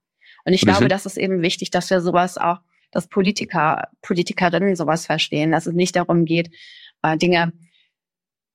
Und ich glaube, das ist eben wichtig, dass wir sowas auch, dass Politiker, Politikerinnen sowas verstehen, dass es nicht darum geht, äh, Dinge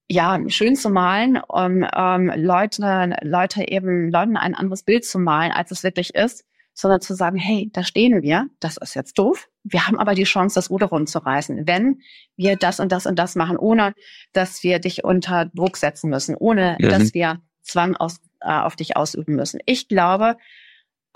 ja schön zu malen, um ähm, Leute, Leute eben Leuten ein anderes Bild zu malen, als es wirklich ist, sondern zu sagen, hey, da stehen wir, das ist jetzt doof, wir haben aber die Chance, das Ruder rumzureißen, wenn wir das und das und das machen, ohne dass wir dich unter Druck setzen müssen, ohne ja. dass wir Zwang aus, äh, auf dich ausüben müssen. Ich glaube,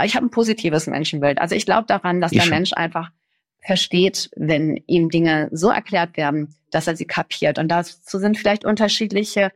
ich habe ein positives Menschenbild. Also ich glaube daran, dass ich der schon. Mensch einfach versteht, wenn ihm Dinge so erklärt werden, dass er sie kapiert. Und dazu sind vielleicht unterschiedliche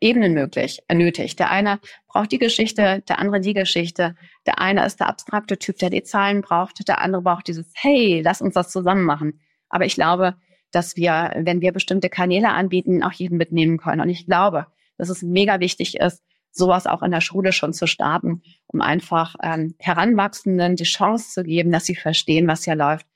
Ebenen möglich, äh, nötig. Der eine braucht die Geschichte, der andere die Geschichte. Der eine ist der abstrakte Typ, der die Zahlen braucht. Der andere braucht dieses, hey, lass uns das zusammen machen. Aber ich glaube, dass wir, wenn wir bestimmte Kanäle anbieten, auch jeden mitnehmen können. Und ich glaube, dass es mega wichtig ist, sowas auch in der Schule schon zu starten, um einfach ähm, Heranwachsenden die Chance zu geben, dass sie verstehen, was hier läuft.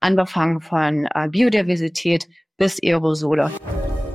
Angefangen von äh, Biodiversität bis Aerosole.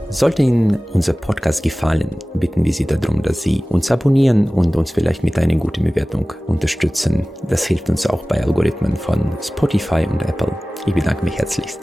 Sollte Ihnen unser Podcast gefallen, bitten wir Sie darum, dass Sie uns abonnieren und uns vielleicht mit einer guten Bewertung unterstützen. Das hilft uns auch bei Algorithmen von Spotify und Apple. Ich bedanke mich herzlichst.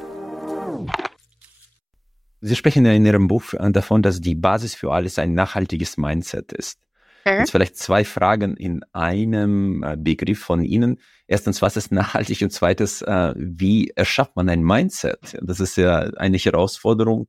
Sie sprechen in Ihrem Buch davon, dass die Basis für alles ein nachhaltiges Mindset ist. Jetzt vielleicht zwei Fragen in einem äh, Begriff von Ihnen. Erstens, was ist nachhaltig? Und zweites, äh, wie erschafft man ein Mindset? Das ist ja eine Herausforderung,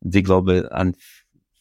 die, glaube an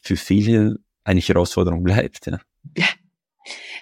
für viele eine Herausforderung bleibt. Ja.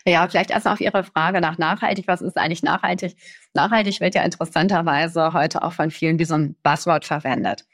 Ja, vielleicht erst auf Ihre Frage nach nachhaltig. Was ist eigentlich nachhaltig? Nachhaltig wird ja interessanterweise heute auch von vielen wie so ein Buzzword verwendet.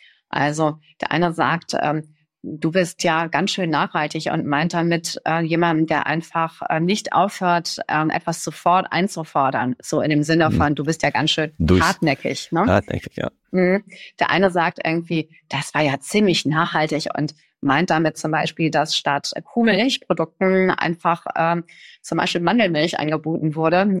Also der eine sagt, ähm, du bist ja ganz schön nachhaltig und meint damit äh, jemanden, der einfach äh, nicht aufhört, äh, etwas sofort einzufordern. So in dem Sinne mhm. von, du bist ja ganz schön Durch. hartnäckig. Ne? Hartnäckig, ja. Mhm. Der eine sagt irgendwie, das war ja ziemlich nachhaltig und meint damit zum Beispiel, dass statt Kuhmilchprodukten einfach ähm, zum Beispiel Mandelmilch angeboten wurde.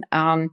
Ähm,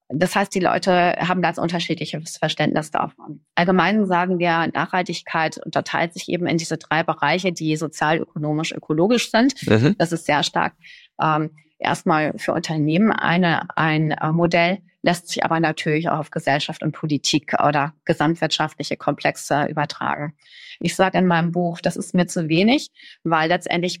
das heißt, die Leute haben ganz unterschiedliches Verständnis davon. Allgemein sagen wir, Nachhaltigkeit unterteilt sich eben in diese drei Bereiche, die sozial, ökonomisch, ökologisch sind. Mhm. Das ist sehr stark ähm, erstmal für Unternehmen eine, ein äh, Modell, lässt sich aber natürlich auch auf Gesellschaft und Politik oder gesamtwirtschaftliche Komplexe übertragen. Ich sage in meinem Buch, das ist mir zu wenig, weil letztendlich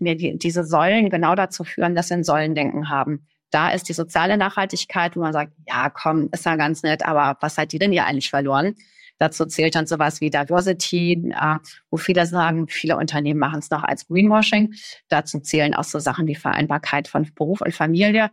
mir die, diese Säulen genau dazu führen, dass wir ein Säulendenken haben. Da ist die soziale Nachhaltigkeit, wo man sagt, ja, komm, ist ja ganz nett, aber was hat die denn hier eigentlich verloren? Dazu zählt dann sowas wie Diversity, äh, wo viele sagen, viele Unternehmen machen es noch als Greenwashing. Dazu zählen auch so Sachen wie Vereinbarkeit von Beruf und Familie,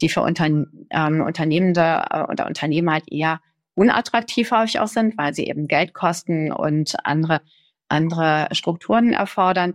die für Unterne ähm, Unternehmende äh, Unternehmen halt eher unattraktiv häufig auch sind, weil sie eben Geld kosten und andere, andere Strukturen erfordern.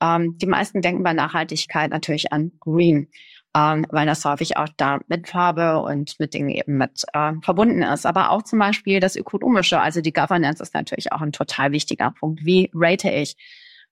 Ähm, die meisten denken bei Nachhaltigkeit natürlich an Green ähm, weil das häufig auch da mit Farbe und mit Dingen eben mit äh, verbunden ist. Aber auch zum Beispiel das Ökonomische, also die Governance ist natürlich auch ein total wichtiger Punkt. Wie rate ich?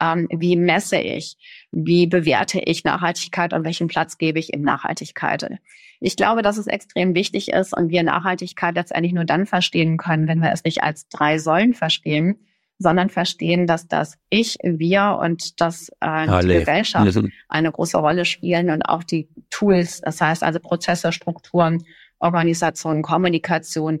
Ähm, wie messe ich? Wie bewerte ich Nachhaltigkeit und welchen Platz gebe ich in Nachhaltigkeit? Ich glaube, dass es extrem wichtig ist und wir Nachhaltigkeit letztendlich nur dann verstehen können, wenn wir es nicht als drei Säulen verstehen, sondern verstehen, dass das Ich, wir und das äh, die Gesellschaft eine große Rolle spielen und auch die Tools, das heißt also Prozesse, Strukturen, Organisationen, Kommunikation,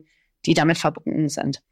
die damit verbunden sind.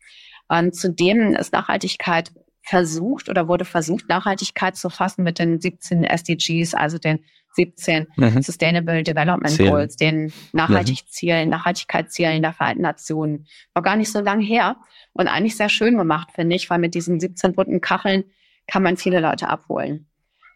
Und zudem ist Nachhaltigkeit versucht oder wurde versucht, Nachhaltigkeit zu fassen mit den 17 SDGs, also den 17 mhm. Sustainable Development Zielen. Goals, den Nachhaltigkeitszielen, mhm. Nachhaltigkeitszielen der Vereinten Nationen. War gar nicht so lang her und eigentlich sehr schön gemacht, finde ich, weil mit diesen 17 bunten Kacheln kann man viele Leute abholen.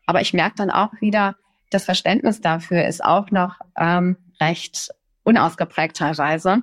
Aber ich merke dann auch wieder, das Verständnis dafür ist auch noch ähm, recht unausgeprägt teilweise.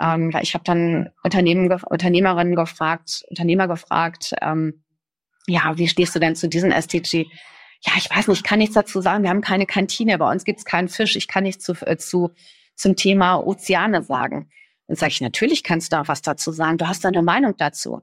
Ähm, ich habe dann Unternehmen, Unternehmerinnen gefragt, Unternehmer gefragt, ähm, ja, wie stehst du denn zu diesem SDG? Ja, ich weiß nicht, ich kann nichts dazu sagen. Wir haben keine Kantine, bei uns gibt's keinen Fisch. Ich kann nichts zu, äh, zu, zum Thema Ozeane sagen. Dann sage ich, natürlich kannst du auch was dazu sagen. Du hast da eine Meinung dazu.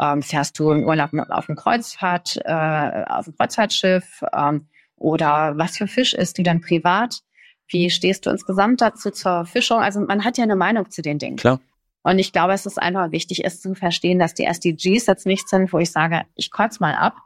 Ähm, fährst du im Urlaub auf dem Kreuzfahrt, äh, auf dem Kreuzfahrtschiff ähm, oder was für Fisch ist die dann privat? Wie stehst du insgesamt dazu zur Fischung? Also man hat ja eine Meinung zu den Dingen. Klar. Und ich glaube, es ist einfach wichtig, ist zu verstehen, dass die SDGs jetzt nicht sind, wo ich sage, ich kotze mal ab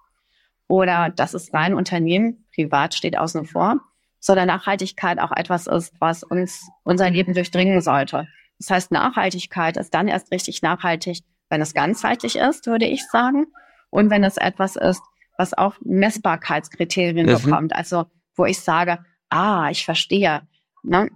oder das ist rein Unternehmen, privat steht außen vor, sondern Nachhaltigkeit auch etwas ist, was uns unser Leben durchdringen sollte. Das heißt, Nachhaltigkeit ist dann erst richtig nachhaltig, wenn es ganzheitlich ist, würde ich sagen. Und wenn es etwas ist, was auch Messbarkeitskriterien mhm. bekommt. Also, wo ich sage, ah, ich verstehe, ne,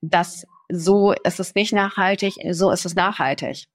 dass so ist es nicht nachhaltig, so ist es nachhaltig.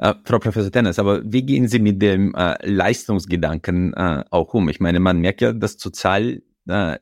Uh, Frau Professor Tennis, aber wie gehen Sie mit dem uh, Leistungsgedanken uh, auch um? Ich meine, man merkt ja, dass zurzeit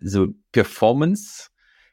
so Performance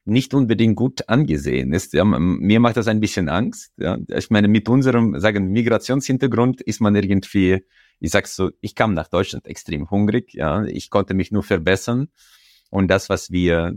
nicht unbedingt gut angesehen ist. Ja, mir macht das ein bisschen Angst. Ja. Ich meine, mit unserem, sagen, Migrationshintergrund ist man irgendwie, ich sag's so, ich kam nach Deutschland extrem hungrig. Ja, ich konnte mich nur verbessern. Und das, was wir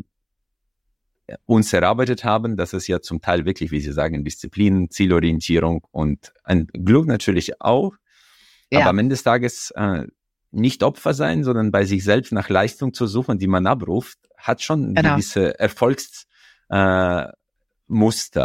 uns erarbeitet haben, das ist ja zum Teil wirklich, wie Sie sagen, Disziplin, Zielorientierung und ein Glück natürlich auch. Ja. Aber am Ende des Tages äh, nicht Opfer sein, sondern bei sich selbst nach Leistung zu suchen, die man abruft, hat schon genau. gewisse Erfolgsmuster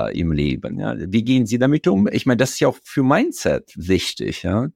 äh, im Leben. Ja. Wie gehen Sie damit um? Ich meine, das ist ja auch für Mindset wichtig. Ja.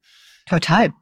Total.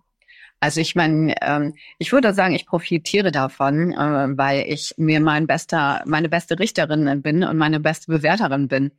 Also ich meine, ähm, ich würde sagen, ich profitiere davon, äh, weil ich mir mein bester, meine beste Richterin bin und meine beste Bewerterin bin.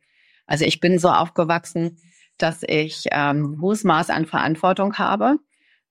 Also ich bin so aufgewachsen, dass ich ähm, hohes Maß an Verantwortung habe.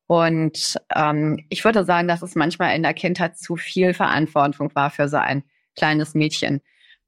Und ähm, ich würde sagen, dass es manchmal in der Kindheit zu viel Verantwortung war für so ein kleines Mädchen.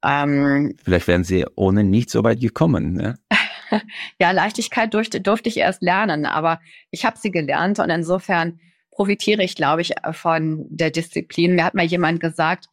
Ähm, Vielleicht wären Sie ohne nicht so weit gekommen. Ne? ja, Leichtigkeit durfte, durfte ich erst lernen, aber ich habe sie gelernt und insofern profitiere ich, glaube ich, von der Disziplin. Mir hat mal jemand gesagt,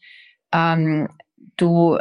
ähm, du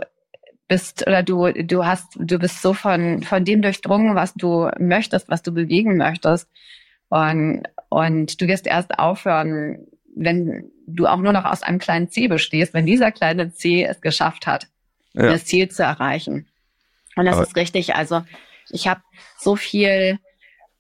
bist oder du du hast du bist so von von dem durchdrungen, was du möchtest, was du bewegen möchtest und und du wirst erst aufhören, wenn du auch nur noch aus einem kleinen C bestehst, wenn dieser kleine C es geschafft hat, ja. das Ziel zu erreichen. Und das Aber ist richtig. Also ich habe so viel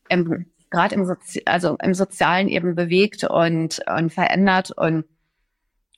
im, gerade im, Sozi also im Sozialen eben bewegt und, und verändert und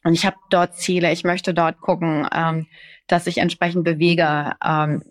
und ich habe dort Ziele. Ich möchte dort gucken, ähm, dass ich entsprechend bewege, ähm,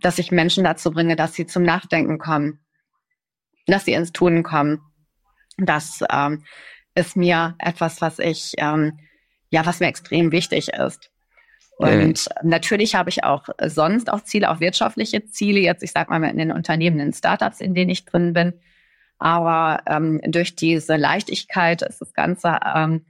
dass ich Menschen dazu bringe, dass sie zum Nachdenken kommen, dass sie ins Tun kommen. Das ähm, ist mir etwas, was ich ähm, ja, was mir extrem wichtig ist. Und mhm. natürlich habe ich auch sonst auch Ziele, auch wirtschaftliche Ziele. Jetzt, ich sage mal, in den Unternehmen, in den Startups, in denen ich drin bin. Aber ähm, durch diese Leichtigkeit ist das Ganze, ähm,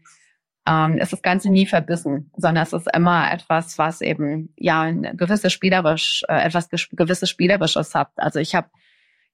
ähm, ist das Ganze nie verbissen, sondern es ist immer etwas, was eben ja ein gewisses spielerisch, äh, etwas gewisses spielerisches hat. Also ich habe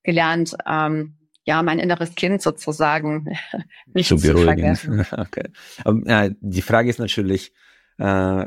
gelernt, ähm, ja, mein inneres Kind sozusagen nicht zu, zu vergessen. Okay. Aber, ja, die Frage ist natürlich, äh,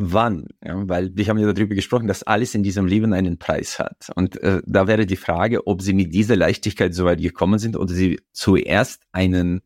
wann, ja, weil wir haben ja darüber gesprochen, dass alles in diesem Leben einen Preis hat. Und äh, da wäre die Frage, ob sie mit dieser Leichtigkeit so weit gekommen sind oder sie zuerst einen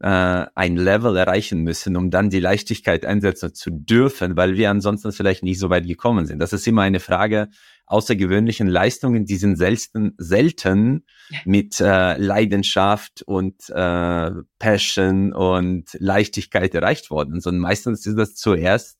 äh, ein Level erreichen müssen, um dann die Leichtigkeit einsetzen zu dürfen, weil wir ansonsten vielleicht nicht so weit gekommen sind. Das ist immer eine Frage außergewöhnlichen Leistungen, die sind selten, selten mit äh, Leidenschaft und äh, Passion und Leichtigkeit erreicht worden, sondern meistens ist das zuerst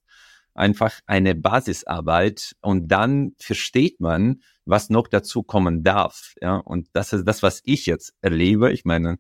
einfach eine Basisarbeit und dann versteht man, was noch dazu kommen darf. Ja, und das ist das, was ich jetzt erlebe. Ich meine,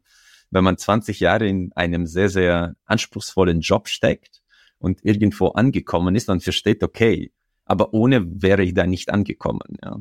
wenn man 20 Jahre in einem sehr, sehr anspruchsvollen Job steckt und irgendwo angekommen ist, dann versteht, okay, aber ohne wäre ich da nicht angekommen. Ja.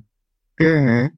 Mhm.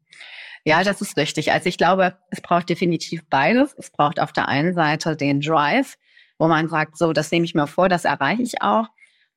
Ja, das ist richtig. Also ich glaube, es braucht definitiv beides. Es braucht auf der einen Seite den Drive, wo man sagt, so, das nehme ich mir vor, das erreiche ich auch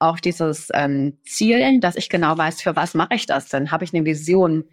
auch dieses ähm, Ziel, dass ich genau weiß, für was mache ich das denn? Habe ich eine Vision?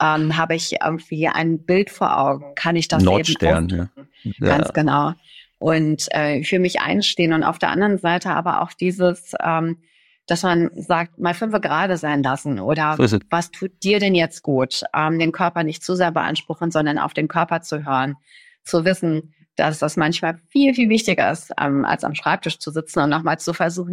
Ähm, Habe ich irgendwie ein Bild vor Augen? Kann ich das Nordstern, eben ja. Ganz ja. genau. Und äh, für mich einstehen und auf der anderen Seite aber auch dieses, ähm, dass man sagt, mal fünf gerade sein lassen oder so was tut dir denn jetzt gut? Ähm, den Körper nicht zu sehr beanspruchen, sondern auf den Körper zu hören, zu wissen, dass das manchmal viel, viel wichtiger ist, ähm, als am Schreibtisch zu sitzen und nochmal zu versuchen,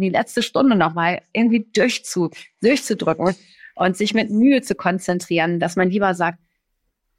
die letzte Stunde nochmal irgendwie durchzu, durchzudrücken und sich mit Mühe zu konzentrieren, dass man lieber sagt,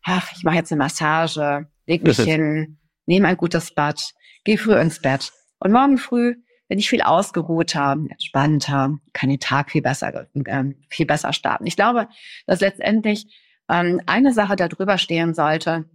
ach, ich mache jetzt eine Massage, leg mich hin, nehme ein gutes Bad, geh früh ins Bett. Und morgen früh, wenn ich viel ausgeruht habe, entspannter, kann den Tag viel besser, äh, viel besser starten. Ich glaube, dass letztendlich ähm, eine Sache darüber stehen sollte,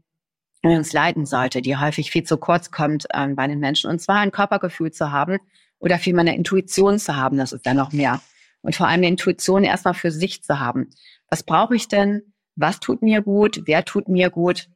uns leiden sollte, die häufig viel zu kurz kommt ähm, bei den Menschen. Und zwar ein Körpergefühl zu haben oder vielmehr eine Intuition zu haben, das ist dann noch mehr. Und vor allem eine Intuition erstmal für sich zu haben. Was brauche ich denn? Was tut mir gut? Wer tut mir gut?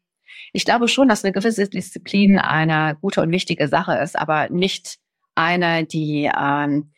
Ich glaube schon, dass eine gewisse Disziplin eine gute und wichtige Sache ist, aber nicht eine, die ähm,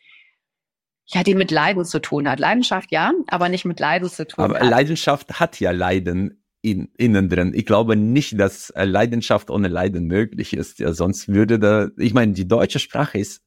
ja, die mit Leiden zu tun hat. Leidenschaft ja, aber nicht mit Leiden zu tun aber hat. Leidenschaft hat ja Leiden in, innen drin. Ich glaube nicht, dass äh, Leidenschaft ohne Leiden möglich ist. Ja, sonst würde da, ich meine, die deutsche Sprache ist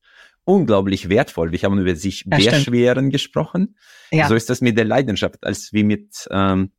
unglaublich wertvoll. Wir haben über sich beschweren gesprochen. Ja. So ist das mit der Leidenschaft, als wir mit ähm,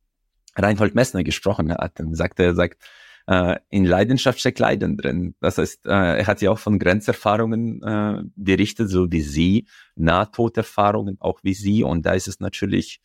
Reinhold Messner gesprochen hatten. Sagt er, sagt, äh, in Leidenschaft steckt Leiden drin. Das heißt, äh, er hat ja auch von Grenzerfahrungen äh, berichtet, so wie Sie, Nahtoderfahrungen auch wie Sie. Und da ist es natürlich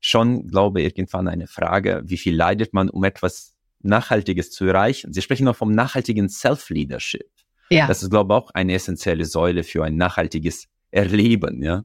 schon, glaube ich, irgendwann eine Frage, wie viel leidet man, um etwas Nachhaltiges zu erreichen. Sie sprechen noch vom nachhaltigen Self-Leadership. Ja. Das ist, glaube ich, auch eine essentielle Säule für ein nachhaltiges Erleben, ja.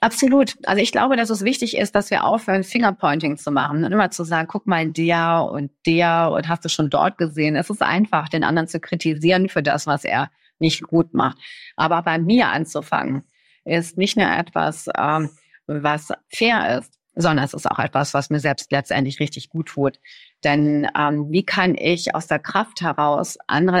Absolut. Also ich glaube, dass es wichtig ist, dass wir aufhören, Fingerpointing zu machen und immer zu sagen, guck mal, der und der und hast du schon dort gesehen. Es ist einfach, den anderen zu kritisieren für das, was er nicht gut macht. Aber bei mir anzufangen, ist nicht nur etwas, ähm, was fair ist, sondern es ist auch etwas, was mir selbst letztendlich richtig gut tut. Denn ähm, wie kann ich aus der Kraft heraus anderen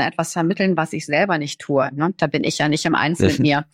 etwas vermitteln, was ich selber nicht tue? Ne? Da bin ich ja nicht im Einzelnen mit mir.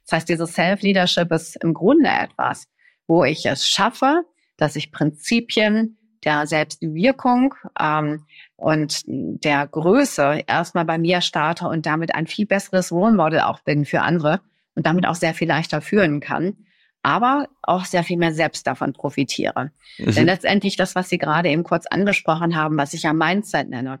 Das heißt, dieses Self-Leadership ist im Grunde etwas, wo ich es schaffe, dass ich Prinzipien der Selbstwirkung ähm, und der Größe erstmal bei mir starte und damit ein viel besseres Role Model auch bin für andere und damit auch sehr viel leichter führen kann, aber auch sehr viel mehr selbst davon profitiere. Mhm. Denn letztendlich das, was Sie gerade eben kurz angesprochen haben, was ich ja Mindset nenne.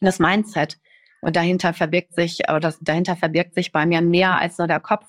Das Mindset und dahinter verbirgt sich, oder dahinter verbirgt sich bei mir mehr als nur der Kopf.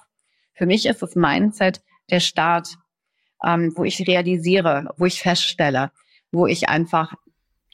Für mich ist das Mindset der Start, ähm, wo ich realisiere, wo ich feststelle, wo ich einfach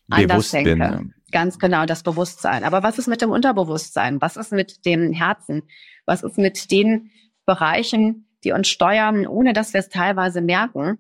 anders denke. Bin. Ganz genau, das Bewusstsein. Aber was ist mit dem Unterbewusstsein? Was ist mit dem Herzen? Was ist mit den Bereichen, die uns steuern, ohne dass wir es teilweise merken?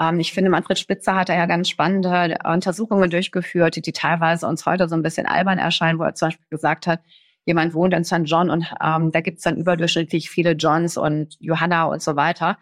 Ähm, ich finde, Manfred Spitzer hat da ja ganz spannende Untersuchungen durchgeführt, die teilweise uns heute so ein bisschen albern erscheinen, wo er zum Beispiel gesagt hat, jemand wohnt in St. John und ähm, da gibt es dann überdurchschnittlich viele Johns und Johanna und so weiter,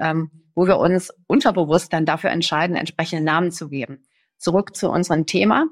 ähm, wo wir uns unterbewusst dann dafür entscheiden, entsprechende Namen zu geben. Zurück zu unserem Thema.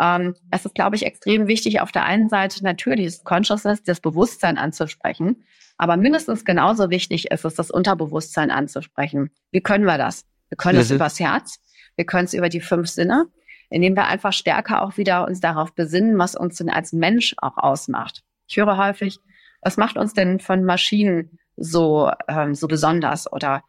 Ähm, es ist, glaube ich, extrem wichtig, auf der einen Seite natürlich das Consciousness, das Bewusstsein anzusprechen, aber mindestens genauso wichtig ist es, das Unterbewusstsein anzusprechen. Wie können wir das? Wir können es übers Herz, wir können es über die fünf Sinne, indem wir einfach stärker auch wieder uns darauf besinnen, was uns denn als Mensch auch ausmacht. Ich höre häufig, was macht uns denn von Maschinen so, ähm, so besonders? Oder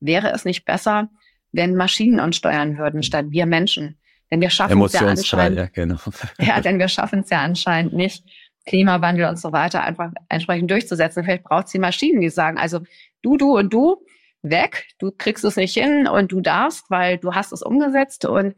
wäre es nicht besser, wenn Maschinen uns steuern würden, statt wir Menschen? Denn wir schaffen es ja anscheinend. Ja, genau. ja, denn wir schaffen es ja anscheinend nicht, Klimawandel und so weiter einfach entsprechend durchzusetzen. Vielleicht braucht es die Maschinen, die sagen, also du, du und du, weg, du kriegst es nicht hin und du darfst, weil du hast es umgesetzt und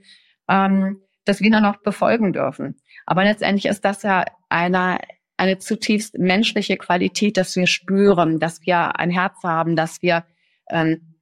ähm, das wir nur noch befolgen dürfen. Aber letztendlich ist das ja eine, eine zutiefst menschliche Qualität, dass wir spüren, dass wir ein Herz haben, dass wir, ähm,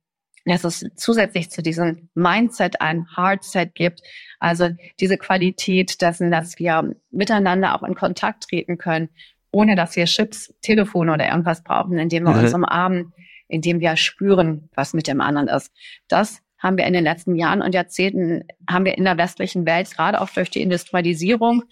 dass es zusätzlich zu diesem Mindset ein Heartset gibt. Also diese Qualität dessen, dass wir miteinander auch in Kontakt treten können, ohne dass wir Chips, Telefone oder irgendwas brauchen, indem wir mhm. uns umarmen, indem wir spüren, was mit dem anderen ist. Das haben wir in den letzten Jahren und Jahrzehnten, haben wir in der westlichen Welt, gerade auch durch die Industrialisierung,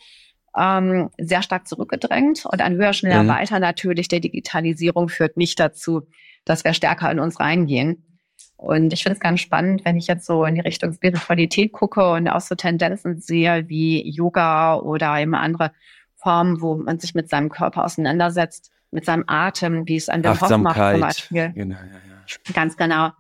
ähm, sehr stark zurückgedrängt. Und ein höher, schneller, mhm. weiter natürlich der Digitalisierung führt nicht dazu, dass wir stärker in uns reingehen. Und ich finde es ganz spannend, wenn ich jetzt so in die Richtung Spiritualität gucke und auch so Tendenzen sehe wie Yoga oder eben andere Formen, wo man sich mit seinem Körper auseinandersetzt, mit seinem Atem, wie es an dem Hof macht zum Beispiel. Genau, ja, ja. Ganz genau.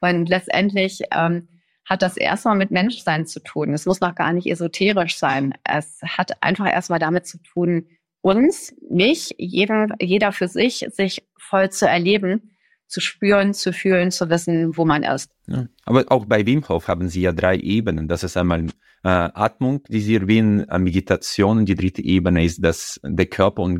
Und letztendlich ähm, hat das erstmal mit Menschsein zu tun. Es muss noch gar nicht esoterisch sein. Es hat einfach erstmal damit zu tun, uns, mich, jeder, jeder für sich, sich voll zu erleben, zu spüren, zu fühlen, zu wissen, wo man ist. Ja, aber auch bei Wim Hof haben Sie ja drei Ebenen. Das ist einmal äh, Atmung, die Sie erwähnen, äh, Meditation. Die dritte Ebene ist das, der Körper und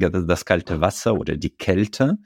das kalte Wasser oder die Kälte.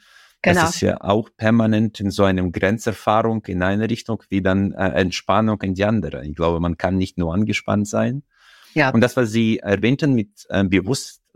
Genau. Das ist ja auch permanent in so einem Grenzerfahrung in eine Richtung wie dann äh, Entspannung in die andere. Ich glaube, man kann nicht nur angespannt sein. Ja. Und das, was Sie erwähnten mit äh,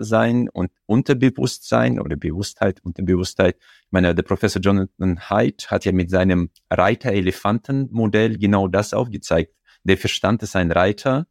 Bewusstsein und Unterbewusstsein oder Bewusstheit, Unterbewusstheit. Ich meine, der Professor Jonathan Haidt hat ja mit seinem Reiter-Elefanten-Modell genau das aufgezeigt. Der Verstand ist ein Reiter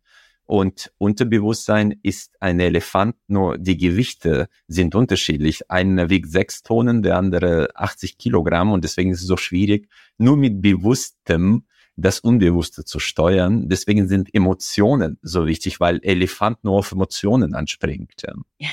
Und Unterbewusstsein ist ein Elefant, nur die Gewichte sind unterschiedlich. Einer wiegt sechs Tonnen, der andere 80 Kilogramm und deswegen ist es so schwierig, nur mit Bewusstem das Unbewusste zu steuern. Deswegen sind Emotionen so wichtig, weil Elefant nur auf Emotionen anspringt. Ja,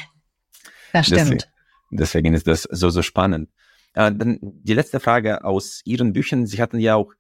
das stimmt. Deswegen, deswegen ist das so, so spannend. Äh, dann die letzte Frage aus Ihren Büchern. Sie hatten ja auch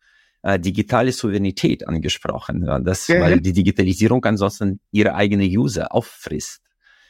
äh, digitale Souveränität angesprochen, ja, das, mhm. weil die Digitalisierung ansonsten ihre eigene User auffrisst.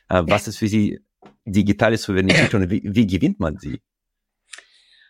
Äh, was ist für Sie digitale Souveränität und wie, wie gewinnt man sie?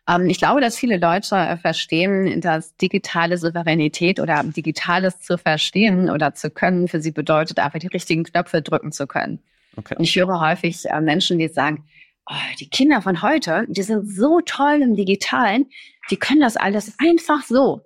Ähm, ich glaube, dass viele Leute äh, verstehen, dass digitale Souveränität oder Digitales zu verstehen oder zu können für sie bedeutet, einfach die richtigen Knöpfe drücken zu können. Okay. Und ich höre häufig äh, Menschen, die sagen, oh, die Kinder von heute, die sind so toll im Digitalen, die können das alles einfach so.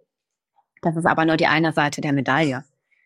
Das ist aber nur die eine Seite der Medaille.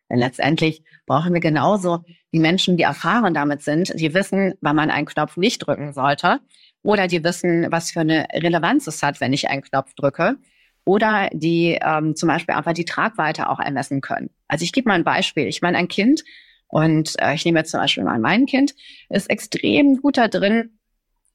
Denn letztendlich brauchen wir genauso die Menschen, die erfahren damit sind, die wissen, wann man einen Knopf nicht drücken sollte oder die wissen, was für eine Relevanz es hat, wenn ich einen Knopf drücke oder die ähm, zum Beispiel einfach die Tragweite auch ermessen können. Also ich gebe mal ein Beispiel. Ich meine, ein Kind, und äh, ich nehme jetzt zum Beispiel mal mein Kind, ist extrem gut da drin,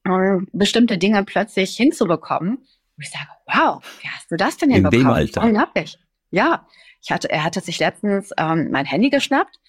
äh, bestimmte Dinge plötzlich hinzubekommen. Und ich sage, wow, wie hast du das denn hinbekommen? In dem Alter. Unglaublich. Ja, ich hatte, er hatte sich letztens ähm, mein Handy geschnappt,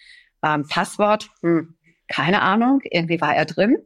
ähm, Passwort, hm, keine Ahnung, irgendwie war er drin.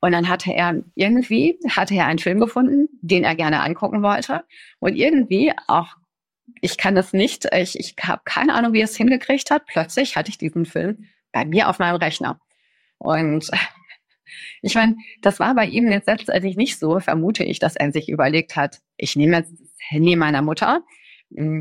Und dann hatte er irgendwie, hatte er einen Film gefunden, den er gerne angucken wollte. Und irgendwie auch, ich kann das nicht, ich, ich habe keine Ahnung, wie er es hingekriegt hat. Plötzlich hatte ich diesen Film bei mir auf meinem Rechner. Und ich meine, das war bei ihm jetzt letztendlich nicht so, vermute ich, dass er sich überlegt hat, ich nehme jetzt das Handy meiner Mutter,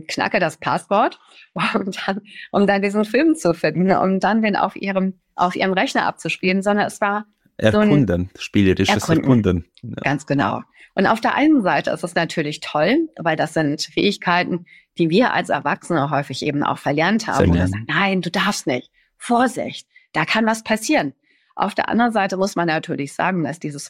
knacke das Passwort, um dann, um dann diesen Film zu finden, um dann den auf ihrem, auf ihrem Rechner abzuspielen, sondern es war Erkunden, so spielerisches Erkunden. Erkunden. Ja. Ganz genau. Und auf der einen Seite ist es natürlich toll, weil das sind Fähigkeiten, die wir als Erwachsene häufig eben auch verlernt haben. Oder sagen, nein, du darfst nicht. Vorsicht, da kann was passieren. Auf der anderen Seite muss man natürlich sagen, dass dieses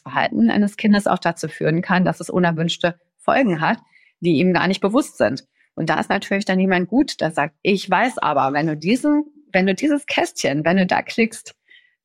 Verhalten eines Kindes auch dazu führen kann, dass es unerwünschte Folgen hat, die ihm gar nicht bewusst sind. Und da ist natürlich dann jemand gut, der sagt, ich weiß aber, wenn du diesen, wenn du dieses Kästchen, wenn du da klickst,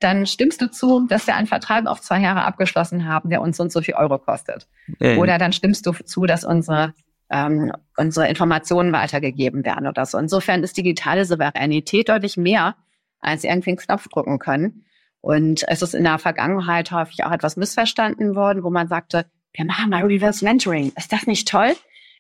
dann stimmst du zu, dass wir einen Vertrag auf zwei Jahre abgeschlossen haben, der uns so und so viel Euro kostet. Mhm. Oder dann stimmst du zu, dass unsere, ähm, unsere Informationen weitergegeben werden oder so. Insofern ist digitale Souveränität deutlich mehr, als irgendwie einen Knopf drücken können. Und es ist in der Vergangenheit häufig auch etwas missverstanden worden, wo man sagte, wir machen mal Reverse Mentoring. Ist das nicht toll?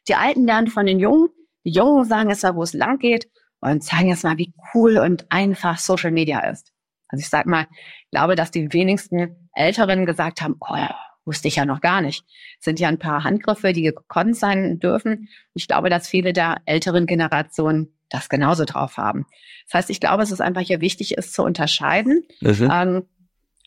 Die Alten lernen von den Jungen, die Jungen sagen jetzt mal, wo es lang geht und zeigen jetzt mal, wie cool und einfach Social Media ist. Also ich sag mal, glaube, dass die wenigsten Älteren gesagt haben, oh, ja, wusste ich ja noch gar nicht. Es sind ja ein paar Handgriffe, die gekonnt sein dürfen. Ich glaube, dass viele der älteren Generationen das genauso drauf haben. Das heißt, ich glaube, es ist einfach hier wichtig, ist zu unterscheiden, mhm. ähm,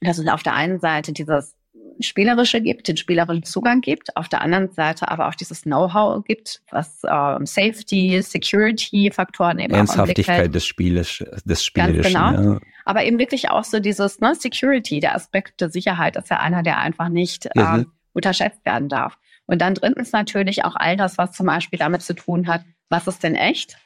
dass es auf der einen Seite dieses Spielerische gibt, den spielerischen Zugang gibt, auf der anderen Seite aber auch dieses Know-how gibt, was ähm, Safety, Security-Faktoren eben Ernsthaftigkeit des Spieles, des Spielerischen. Ganz genau. Ja. Aber eben wirklich auch so dieses ne, Security, der Aspekt der Sicherheit ist ja einer, der einfach nicht mhm. ähm, unterschätzt werden darf. Und dann drittens natürlich auch all das, was zum Beispiel damit zu tun hat, was ist denn echt,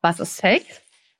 was ist fake,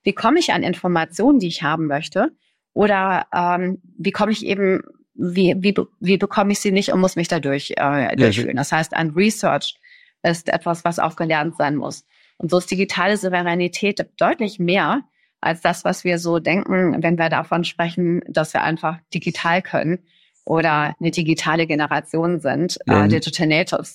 wie komme ich an Informationen, die ich haben möchte, oder ähm, wie komme ich eben wie, wie, wie bekomme ich sie nicht und muss mich dadurch äh, durchführen. Das heißt, ein Research ist etwas, was auch gelernt sein muss. Und so ist digitale Souveränität deutlich mehr als das, was wir so denken, wenn wir davon sprechen, dass wir einfach digital können oder eine digitale Generation sind, äh, Digital Natives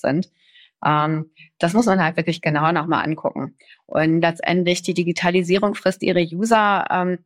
sind. Ähm, das muss man halt wirklich genauer nochmal angucken. Und letztendlich die Digitalisierung frisst ihre User. Ähm,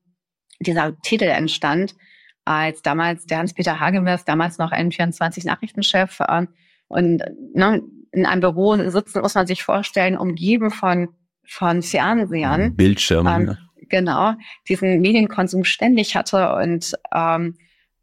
dieser Titel entstand, als damals der Hans-Peter Hagemes, damals noch N24-Nachrichtenchef, äh, und ne, in einem Büro sitzen, muss man sich vorstellen, umgeben von, von Fernsehern. Bildschirmen. Ähm, genau, diesen Medienkonsum ständig hatte und, ähm,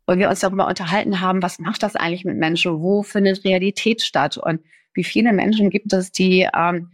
und wir uns darüber unterhalten haben, was macht das eigentlich mit Menschen? Wo findet Realität statt? Und wie viele Menschen gibt es, die ähm,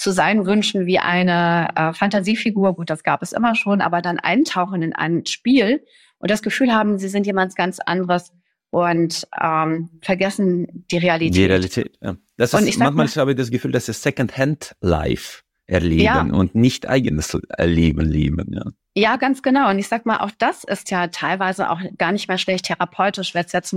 zu sein wünschen wie eine äh, Fantasiefigur. Gut, das gab es immer schon, aber dann eintauchen in ein Spiel und das Gefühl haben, sie sind jemand ganz anderes und ähm, vergessen die Realität. Die Realität, ja. Das ist, manchmal mal, habe ich das Gefühl, dass es Second-Hand-Life erleben ja. und nicht eigenes Leben leben, ja. Ja, ganz genau. Und ich sag mal, auch das ist ja teilweise auch gar nicht mehr schlecht. Therapeutisch wird es ja zum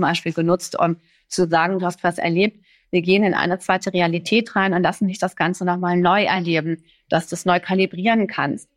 Beispiel genutzt, um zu sagen, du hast was erlebt. Wir gehen in eine zweite Realität rein und lassen dich das Ganze nochmal neu erleben, dass du es neu kalibrieren kannst.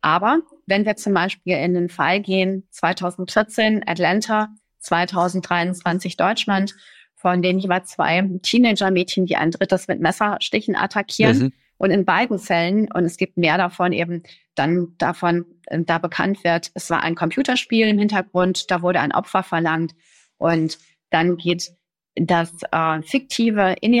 Aber wenn wir zum Beispiel in den Fall gehen, 2014 Atlanta, 2023 Deutschland, von denen jeweils zwei Teenager-Mädchen, die ein drittes mit Messerstichen attackieren. Mhm. Und in beiden Fällen, und es gibt mehr davon eben, dann davon, äh, da bekannt wird, es war ein Computerspiel im Hintergrund, da wurde ein Opfer verlangt und dann geht das äh, Fiktive in die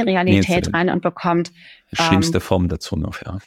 Realität rein und bekommt. Schlimmste ähm, Form dazu noch, ja.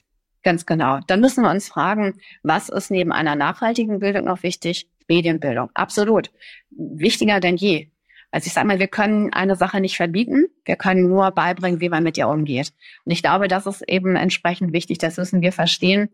Ganz genau. Dann müssen wir uns fragen, was ist neben einer nachhaltigen Bildung noch wichtig? Medienbildung. Absolut. Wichtiger denn je. Also ich sage mal, wir können eine Sache nicht verbieten, wir können nur beibringen, wie man mit ihr umgeht. Und ich glaube, das ist eben entsprechend wichtig, das müssen wir verstehen.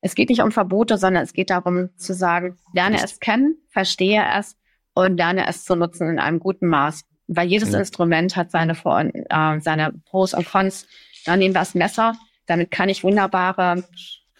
Es geht nicht um Verbote, sondern es geht darum zu sagen, lerne es kennen, verstehe es und lerne es zu nutzen in einem guten Maß. Weil jedes ja. Instrument hat seine, Vor äh, seine Pros und Cons. Dann nehmen wir das Messer, damit kann ich wunderbare,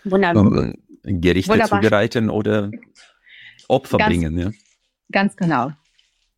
wunderbare Gerichte wunderbar, zubereiten oder Opfer ganz, bringen. Ja. Ganz genau.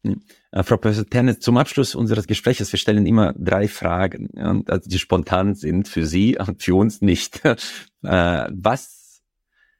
Äh, Frau Professor Terne, zum Abschluss unseres Gesprächs, wir stellen immer drei Fragen, ja, also die spontan sind für Sie und für uns nicht. äh, was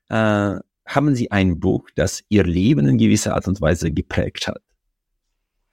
äh, haben Sie ein Buch, das Ihr Leben in gewisser Art und Weise geprägt hat,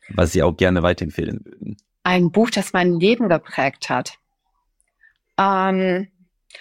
was Sie auch gerne weiterempfehlen würden? Ein Buch, das mein Leben geprägt hat. Ähm,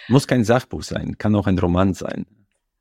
Muss kein Sachbuch sein, kann auch ein Roman sein.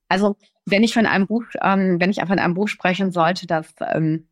Also wenn ich von einem Buch, ähm, wenn ich von einem Buch sprechen sollte, das ähm,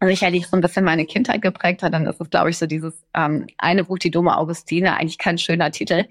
sicherlich so ein bisschen meine Kindheit geprägt hat, dann ist es, glaube ich, so dieses ähm, eine Buch, die dumme Augustine, eigentlich kein schöner Titel,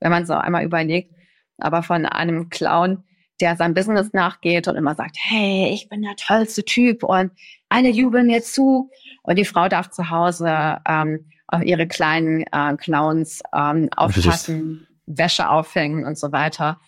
wenn man so einmal überlegt, aber von einem Clown, der sein Business nachgeht und immer sagt, hey, ich bin der tollste Typ und alle jubeln mir zu und die Frau darf zu Hause ähm, auf ihre kleinen äh, Clowns ähm, aufpassen, Wäsche aufhängen und so weiter.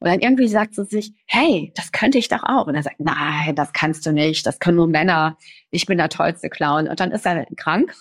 Und dann irgendwie sagt sie sich, hey, das könnte ich doch auch. Und er sagt, nein, das kannst du nicht, das können nur Männer, ich bin der tollste Clown. Und dann ist er krank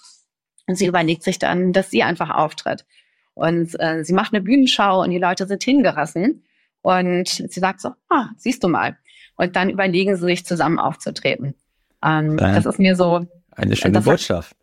und sie überlegt sich dann, dass sie einfach auftritt. Und äh, sie macht eine Bühnenschau und die Leute sind hingerissen. Und sie sagt so, ah, siehst du mal. Und dann überlegen sie sich zusammen aufzutreten. Ähm, das ist mir so. Eine schöne Botschaft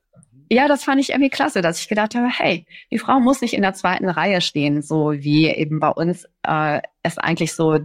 ja, das fand ich irgendwie klasse, dass ich gedacht habe, hey, die Frau muss nicht in der zweiten Reihe stehen, so wie eben bei uns äh, es eigentlich so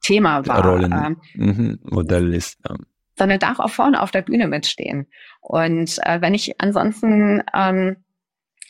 Thema war. Rollen, ähm, mhm, Modell ist. Ja. Sondern darf auch vorne auf der Bühne mitstehen. Und äh, wenn ich ansonsten ähm,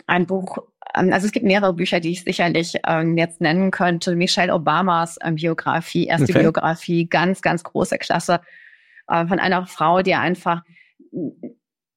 ein Buch, ähm, also es gibt mehrere Bücher, die ich sicherlich ähm, jetzt nennen könnte. Michelle Obamas ähm, Biografie, erste okay. Biografie, ganz, ganz große Klasse äh, von einer Frau, die einfach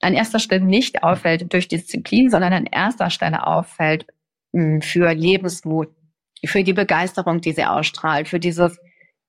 an erster Stelle nicht auffällt durch Disziplin, sondern an erster Stelle auffällt hm, für Lebensmut, für die Begeisterung, die sie ausstrahlt, für dieses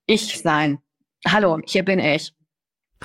Ich-Sein. Hallo, hier bin ich.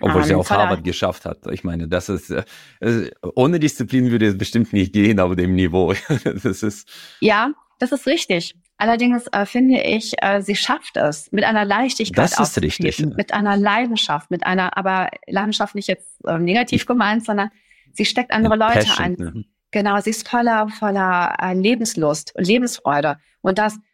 Obwohl um, sie ähm, auch Harvard geschafft hat. Ich meine, das ist, äh, ohne Disziplin würde es bestimmt nicht gehen auf dem Niveau. das ist. Ja, das ist richtig. Allerdings äh, finde ich, äh, sie schafft es mit einer Leichtigkeit. Das ist richtig. Mit einer Leidenschaft, mit einer, aber Leidenschaft nicht jetzt äh, negativ gemeint, sondern sie steckt andere Leute Passion, ein. Ne? Genau, sie ist voller, voller äh, Lebenslust und Lebensfreude. Und das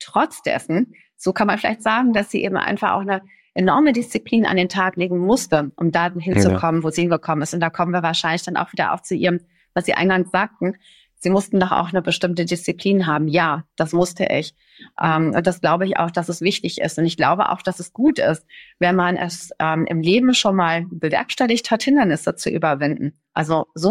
trotz dessen, so kann man vielleicht sagen, dass sie eben einfach auch eine enorme Disziplin an den Tag legen musste, um da hinzukommen, ja. wo sie hingekommen ist. Und da kommen wir wahrscheinlich dann auch wieder auf zu ihrem, was Sie eingangs sagten, Sie mussten doch auch eine bestimmte Disziplin haben. Ja, das musste ich. Ähm, und das glaube ich auch, dass es wichtig ist. Und ich glaube auch, dass es gut ist, wenn man es ähm, im Leben schon mal bewerkstelligt hat, Hindernisse zu überwinden. Also so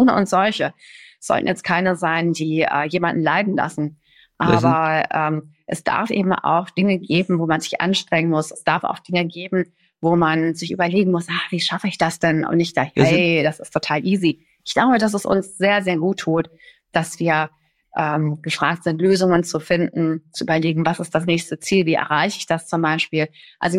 eine und solche sollten jetzt keine sein, die äh, jemanden leiden lassen. Aber ähm, es darf eben auch Dinge geben, wo man sich anstrengen muss. Es darf auch Dinge geben, wo man sich überlegen muss, ah, wie schaffe ich das denn? Und nicht da, hey, das ist total easy. Ich glaube, dass es uns sehr, sehr gut tut, dass wir ähm, gefragt sind, Lösungen zu finden, zu überlegen, was ist das nächste Ziel, wie erreiche ich das zum Beispiel. Also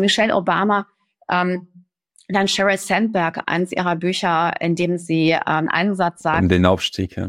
Michelle Obama, ähm, dann Sheryl Sandberg, eines ihrer Bücher, in dem sie ähm, einen Satz sagt. Um den Aufstieg, ja.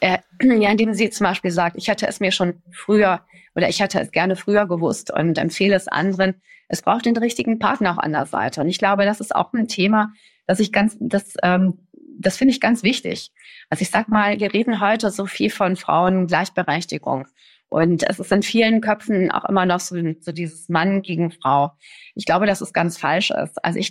Äh, ja, in dem sie zum Beispiel sagt, ich hätte es mir schon früher oder ich hätte es gerne früher gewusst und empfehle es anderen. Es braucht den richtigen Partner auch an der Seite. Und ich glaube, das ist auch ein Thema, das ich ganz, das ähm, das finde ich ganz wichtig. Also ich sag mal, wir reden heute so viel von Frauen Gleichberechtigung. Und es ist in vielen Köpfen auch immer noch so, so dieses Mann gegen Frau. Ich glaube, dass es ganz falsch ist. Also ich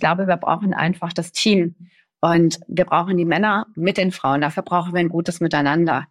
glaube, wir brauchen einfach das Team. Und wir brauchen die Männer mit den Frauen. Dafür brauchen wir ein gutes Miteinander.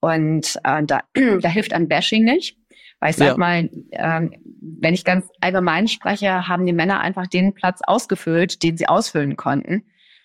Und äh, da, da hilft ein Bashing nicht. Weil ich sag ja. mal, äh, wenn ich ganz allgemein spreche, haben die Männer einfach den Platz ausgefüllt, den sie ausfüllen konnten.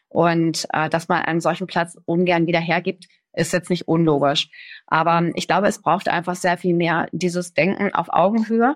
Und äh, dass man einen solchen Platz ungern wieder hergibt, ist jetzt nicht unlogisch. Aber ich glaube, es braucht einfach sehr viel mehr dieses Denken auf Augenhöhe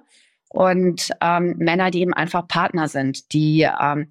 und ähm, Männer, die eben einfach Partner sind, die ähm,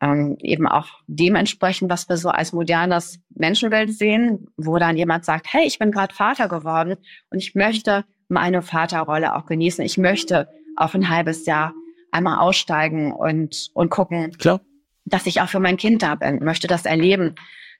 ähm, eben auch dementsprechend, was wir so als modernes Menschenwelt sehen, wo dann jemand sagt, hey, ich bin gerade Vater geworden und ich möchte meine Vaterrolle auch genießen. Ich möchte auf ein halbes Jahr einmal aussteigen und, und gucken, Klar. Dass ich auch für mein Kind da bin, möchte das erleben.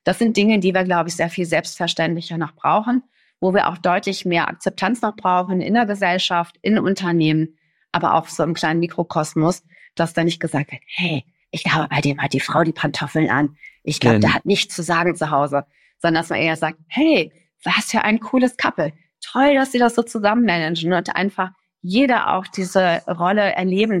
Das sind Dinge, die wir, glaube ich, sehr viel selbstverständlicher noch brauchen, wo wir auch deutlich mehr Akzeptanz noch brauchen in der Gesellschaft, in Unternehmen, aber auch so im kleinen Mikrokosmos, dass da nicht gesagt wird, hey, ich glaube, bei dem hat die Frau die Pantoffeln an. Ich glaube, der hat nichts zu sagen zu Hause, sondern dass man eher sagt, hey, was für ein cooles Couple. Toll, dass sie das so zusammen managen und einfach jeder auch diese Rolle erleben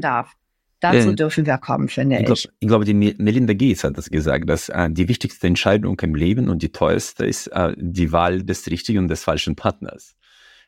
darf. Dazu äh, dürfen wir kommen, finde ich. Ich, ich glaube, die Melinda Gates hat das gesagt, dass äh, die wichtigste Entscheidung im Leben und die teuerste ist äh, die Wahl des richtigen und des falschen Partners.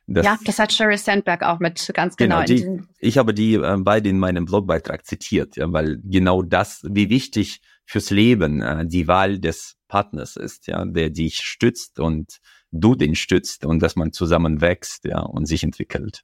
Das, ja, das hat Sherry Sandberg auch mit ganz genau. genau die, ich habe die äh, beide in meinem Blogbeitrag zitiert, ja, weil genau das, wie wichtig fürs Leben äh, die Wahl des Partners ist, ja, der dich stützt und du den stützt und dass man zusammen wächst, ja, und sich entwickelt.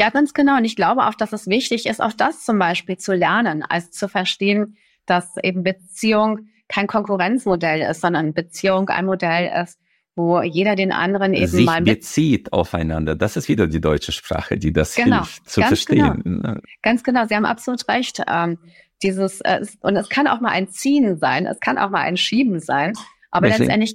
Ja, ganz genau. Und ich glaube auch, dass es wichtig ist, auch das zum Beispiel zu lernen, also zu verstehen, dass eben Beziehung kein Konkurrenzmodell ist, sondern Beziehung ein Modell ist, wo jeder den anderen eben Sich mal bezieht aufeinander. Das ist wieder die deutsche Sprache, die das genau, hilft zu verstehen. Genau. Ganz genau, Sie haben absolut recht. Ähm, dieses äh, und es kann auch mal ein Ziehen sein, es kann auch mal ein Schieben sein. Aber Deswegen. letztendlich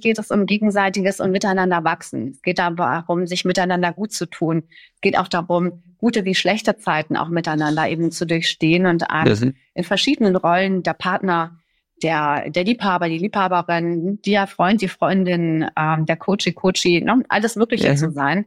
geht es um gegenseitiges und miteinander wachsen. Es geht darum, sich miteinander gut zu tun. Es geht auch darum, gute wie schlechte Zeiten auch miteinander eben zu durchstehen und an, in verschiedenen Rollen der Partner, der, der Liebhaber, die Liebhaberin, der Freund, die Freundin, ähm, der Coachy, Coachy, ne, alles Mögliche ja. zu sein.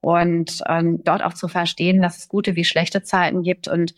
Und ähm, dort auch zu verstehen, dass es gute wie schlechte Zeiten gibt und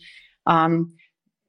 ähm,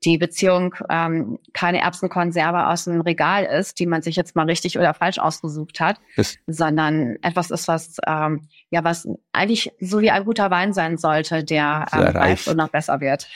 die Beziehung ähm, keine Erbsenkonserve aus dem Regal ist, die man sich jetzt mal richtig oder falsch ausgesucht hat, das sondern etwas ist, was ähm, ja was eigentlich so wie ein guter Wein sein sollte, der ähm, reift und noch besser wird.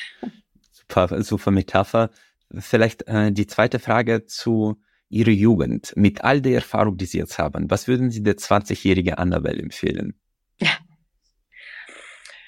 Super, super Metapher. Vielleicht äh, die zweite Frage zu Ihrer Jugend. Mit all der Erfahrung, die Sie jetzt haben, was würden Sie der 20-jährigen Annabelle empfehlen? Ja.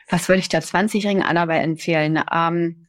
Was würde ich der 20-jährigen Annabelle empfehlen? Ähm,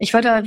ich würde,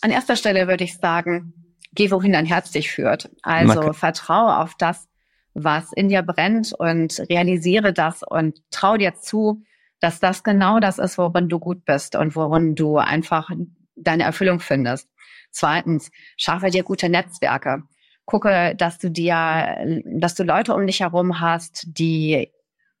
an erster Stelle würde ich sagen, geh wohin dein Herz dich führt. Also okay. vertraue auf das, was in dir brennt und realisiere das und trau dir zu, dass das genau das ist, worin du gut bist und worin du einfach deine Erfüllung findest. Zweitens, schaffe dir gute Netzwerke. Gucke, dass du dir, dass du Leute um dich herum hast, die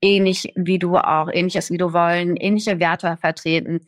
ähnlich wie du auch, ähnliches wie du wollen, ähnliche Werte vertreten,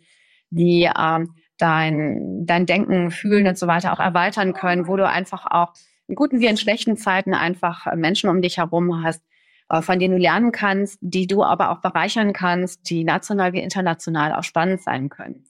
die ähm, dein, dein Denken, Fühlen und so weiter auch erweitern können, wo du einfach auch in guten wie in schlechten Zeiten einfach Menschen um dich herum hast, äh, von denen du lernen kannst, die du aber auch bereichern kannst, die national wie international auch spannend sein können.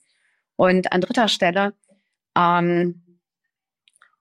Und an dritter Stelle, ähm,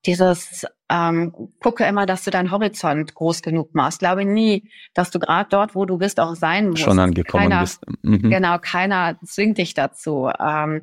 dieses ähm, gucke immer, dass du deinen Horizont groß genug machst. Glaube nie, dass du gerade dort, wo du bist, auch sein musst. Schon angekommen keiner, bist. Mhm. Genau, keiner zwingt dich dazu. Ähm,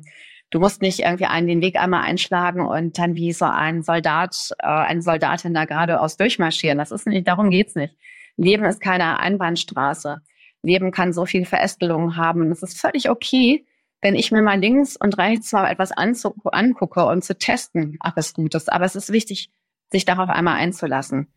du musst nicht irgendwie einen den Weg einmal einschlagen und dann wie so ein Soldat, äh, eine Soldatin da geradeaus durchmarschieren. Das ist nicht, darum geht's nicht. Leben ist keine Einbahnstraße. Leben kann so viel Verästelungen haben. Es ist völlig okay, wenn ich mir mal links und rechts mal etwas angucke und zu testen, ob es gut ist. Aber es ist wichtig, sich darauf einmal einzulassen.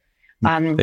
Ähm,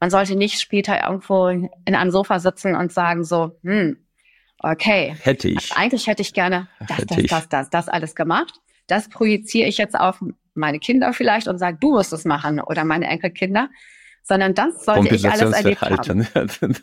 man sollte nicht später irgendwo in einem Sofa sitzen und sagen so, hm, okay. Hätte ich. Also eigentlich hätte ich gerne das, hätte das, ich. das, das, das alles gemacht. Das projiziere ich jetzt auf meine Kinder vielleicht und sage, du musst es machen oder meine Enkelkinder sondern das sollte ich alles erlebt haben.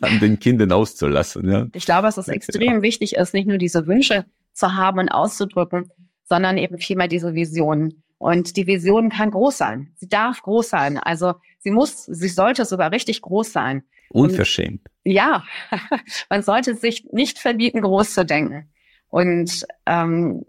an den Kindern auszulassen. Ja. Ich glaube, dass es extrem ja. wichtig ist, nicht nur diese Wünsche zu haben und auszudrücken, sondern eben vielmehr diese Vision. Und die Vision kann groß sein. Sie darf groß sein. Also sie muss, sie sollte sogar richtig groß sein. Unverschämt. Und, ja, man sollte sich nicht verbieten, groß zu denken. Und ähm,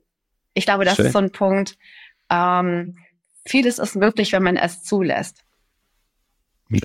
ich glaube, das Schön. ist so ein Punkt. Ähm, vieles ist möglich, wenn man es zulässt.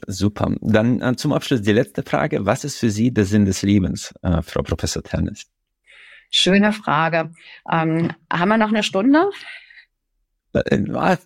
Super. Dann äh, zum Abschluss die letzte Frage. Was ist für Sie der Sinn des Lebens, äh, Frau Professor Tennis? Schöne Frage. Ähm, haben wir noch eine Stunde? Äh, ah,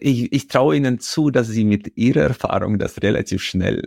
ich, ich traue Ihnen zu, dass Sie mit Ihrer Erfahrung das relativ schnell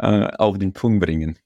äh, auf den Punkt bringen.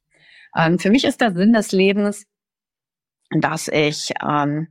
Ähm, für mich ist der Sinn des Lebens, dass ich ähm,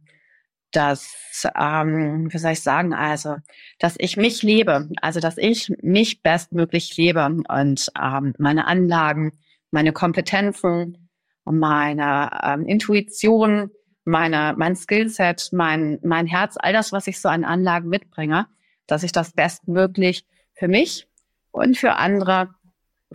dass, ähm, wie soll ich sagen, also, dass ich mich lebe, also dass ich mich bestmöglich lebe und ähm, meine Anlagen, meine Kompetenzen, meine ähm, Intuition, meine, mein Skillset, mein, mein Herz, all das, was ich so an Anlagen mitbringe, dass ich das bestmöglich für mich und für andere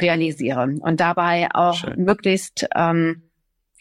realisiere und dabei auch Schön. möglichst ähm,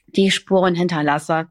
die Spuren hinterlasse,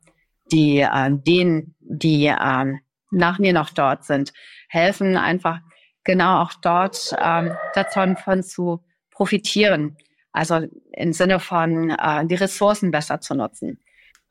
die äh, denen, die äh, nach mir noch dort sind, helfen einfach genau auch dort äh, davon von zu profitieren. Also im Sinne von äh, die Ressourcen besser zu nutzen.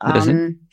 Ähm,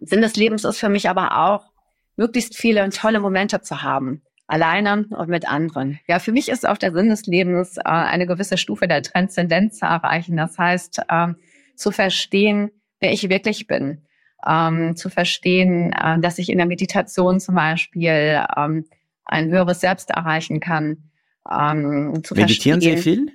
Sinn des Lebens ist für mich aber auch, möglichst viele tolle Momente zu haben. Alleine und mit anderen. Ja, für mich ist auch der Sinn des Lebens, äh, eine gewisse Stufe der Transzendenz zu erreichen. Das heißt, äh, zu verstehen, wer ich wirklich bin ähm, zu verstehen, äh, dass ich in der Meditation zum Beispiel ähm, ein höheres Selbst erreichen kann. Ähm, zu Meditieren Sie viel?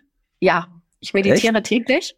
Ja, ich meditiere Echt? täglich.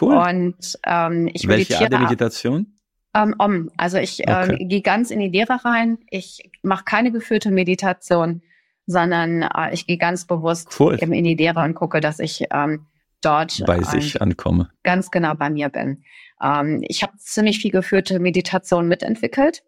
Cool. Und ähm, ich Welche meditiere. Art der Meditation? Ähm, um. Also ich okay. ähm, gehe ganz in die Lehre rein. Ich mache keine geführte Meditation, sondern äh, ich gehe ganz bewusst cool. eben in die Lehre und gucke, dass ich ähm, dort bei sich ankomme. Ganz genau bei mir bin. Ähm, ich habe ziemlich viel geführte Meditation mitentwickelt,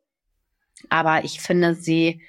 aber ich finde sie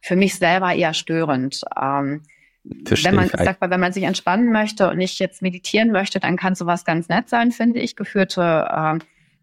für mich selber eher störend. Ähm, wenn man, sagt mal, wenn man sich entspannen möchte und nicht jetzt meditieren möchte, dann kann sowas ganz nett sein, finde ich. Geführte, ähm,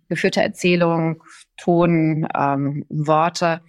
geführte Erzählung, Ton, ähm, Worte.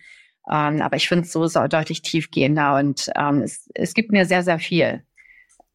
Ähm, aber ich finde es so, so deutlich tiefgehender und ähm, es, es gibt mir sehr, sehr viel.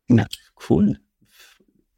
Na, cool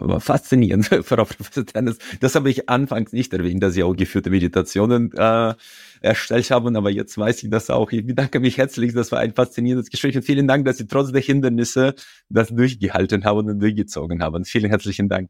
aber faszinierend, Frau Professor Tennis. Das habe ich anfangs nicht erwähnt, dass Sie auch geführte Meditationen äh, erstellt haben, aber jetzt weiß ich das auch. Ich bedanke mich herzlich, das war ein faszinierendes Gespräch und vielen Dank, dass Sie trotz der Hindernisse das durchgehalten haben und durchgezogen haben. Vielen herzlichen Dank.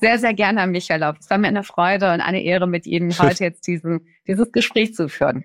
Sehr, sehr gerne, Herr Michael. Es war mir eine Freude und eine Ehre, mit Ihnen heute jetzt diesen, dieses Gespräch zu führen.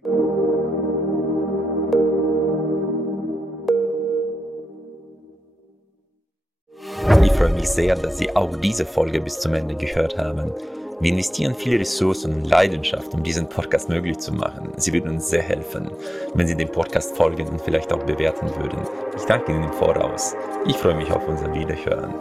freue mich sehr, dass Sie auch diese Folge bis zum Ende gehört haben. Wir investieren viele Ressourcen und Leidenschaft, um diesen Podcast möglich zu machen. Sie würden uns sehr helfen, wenn Sie dem Podcast folgen und vielleicht auch bewerten würden. Ich danke Ihnen im Voraus. Ich freue mich auf unser Wiederhören.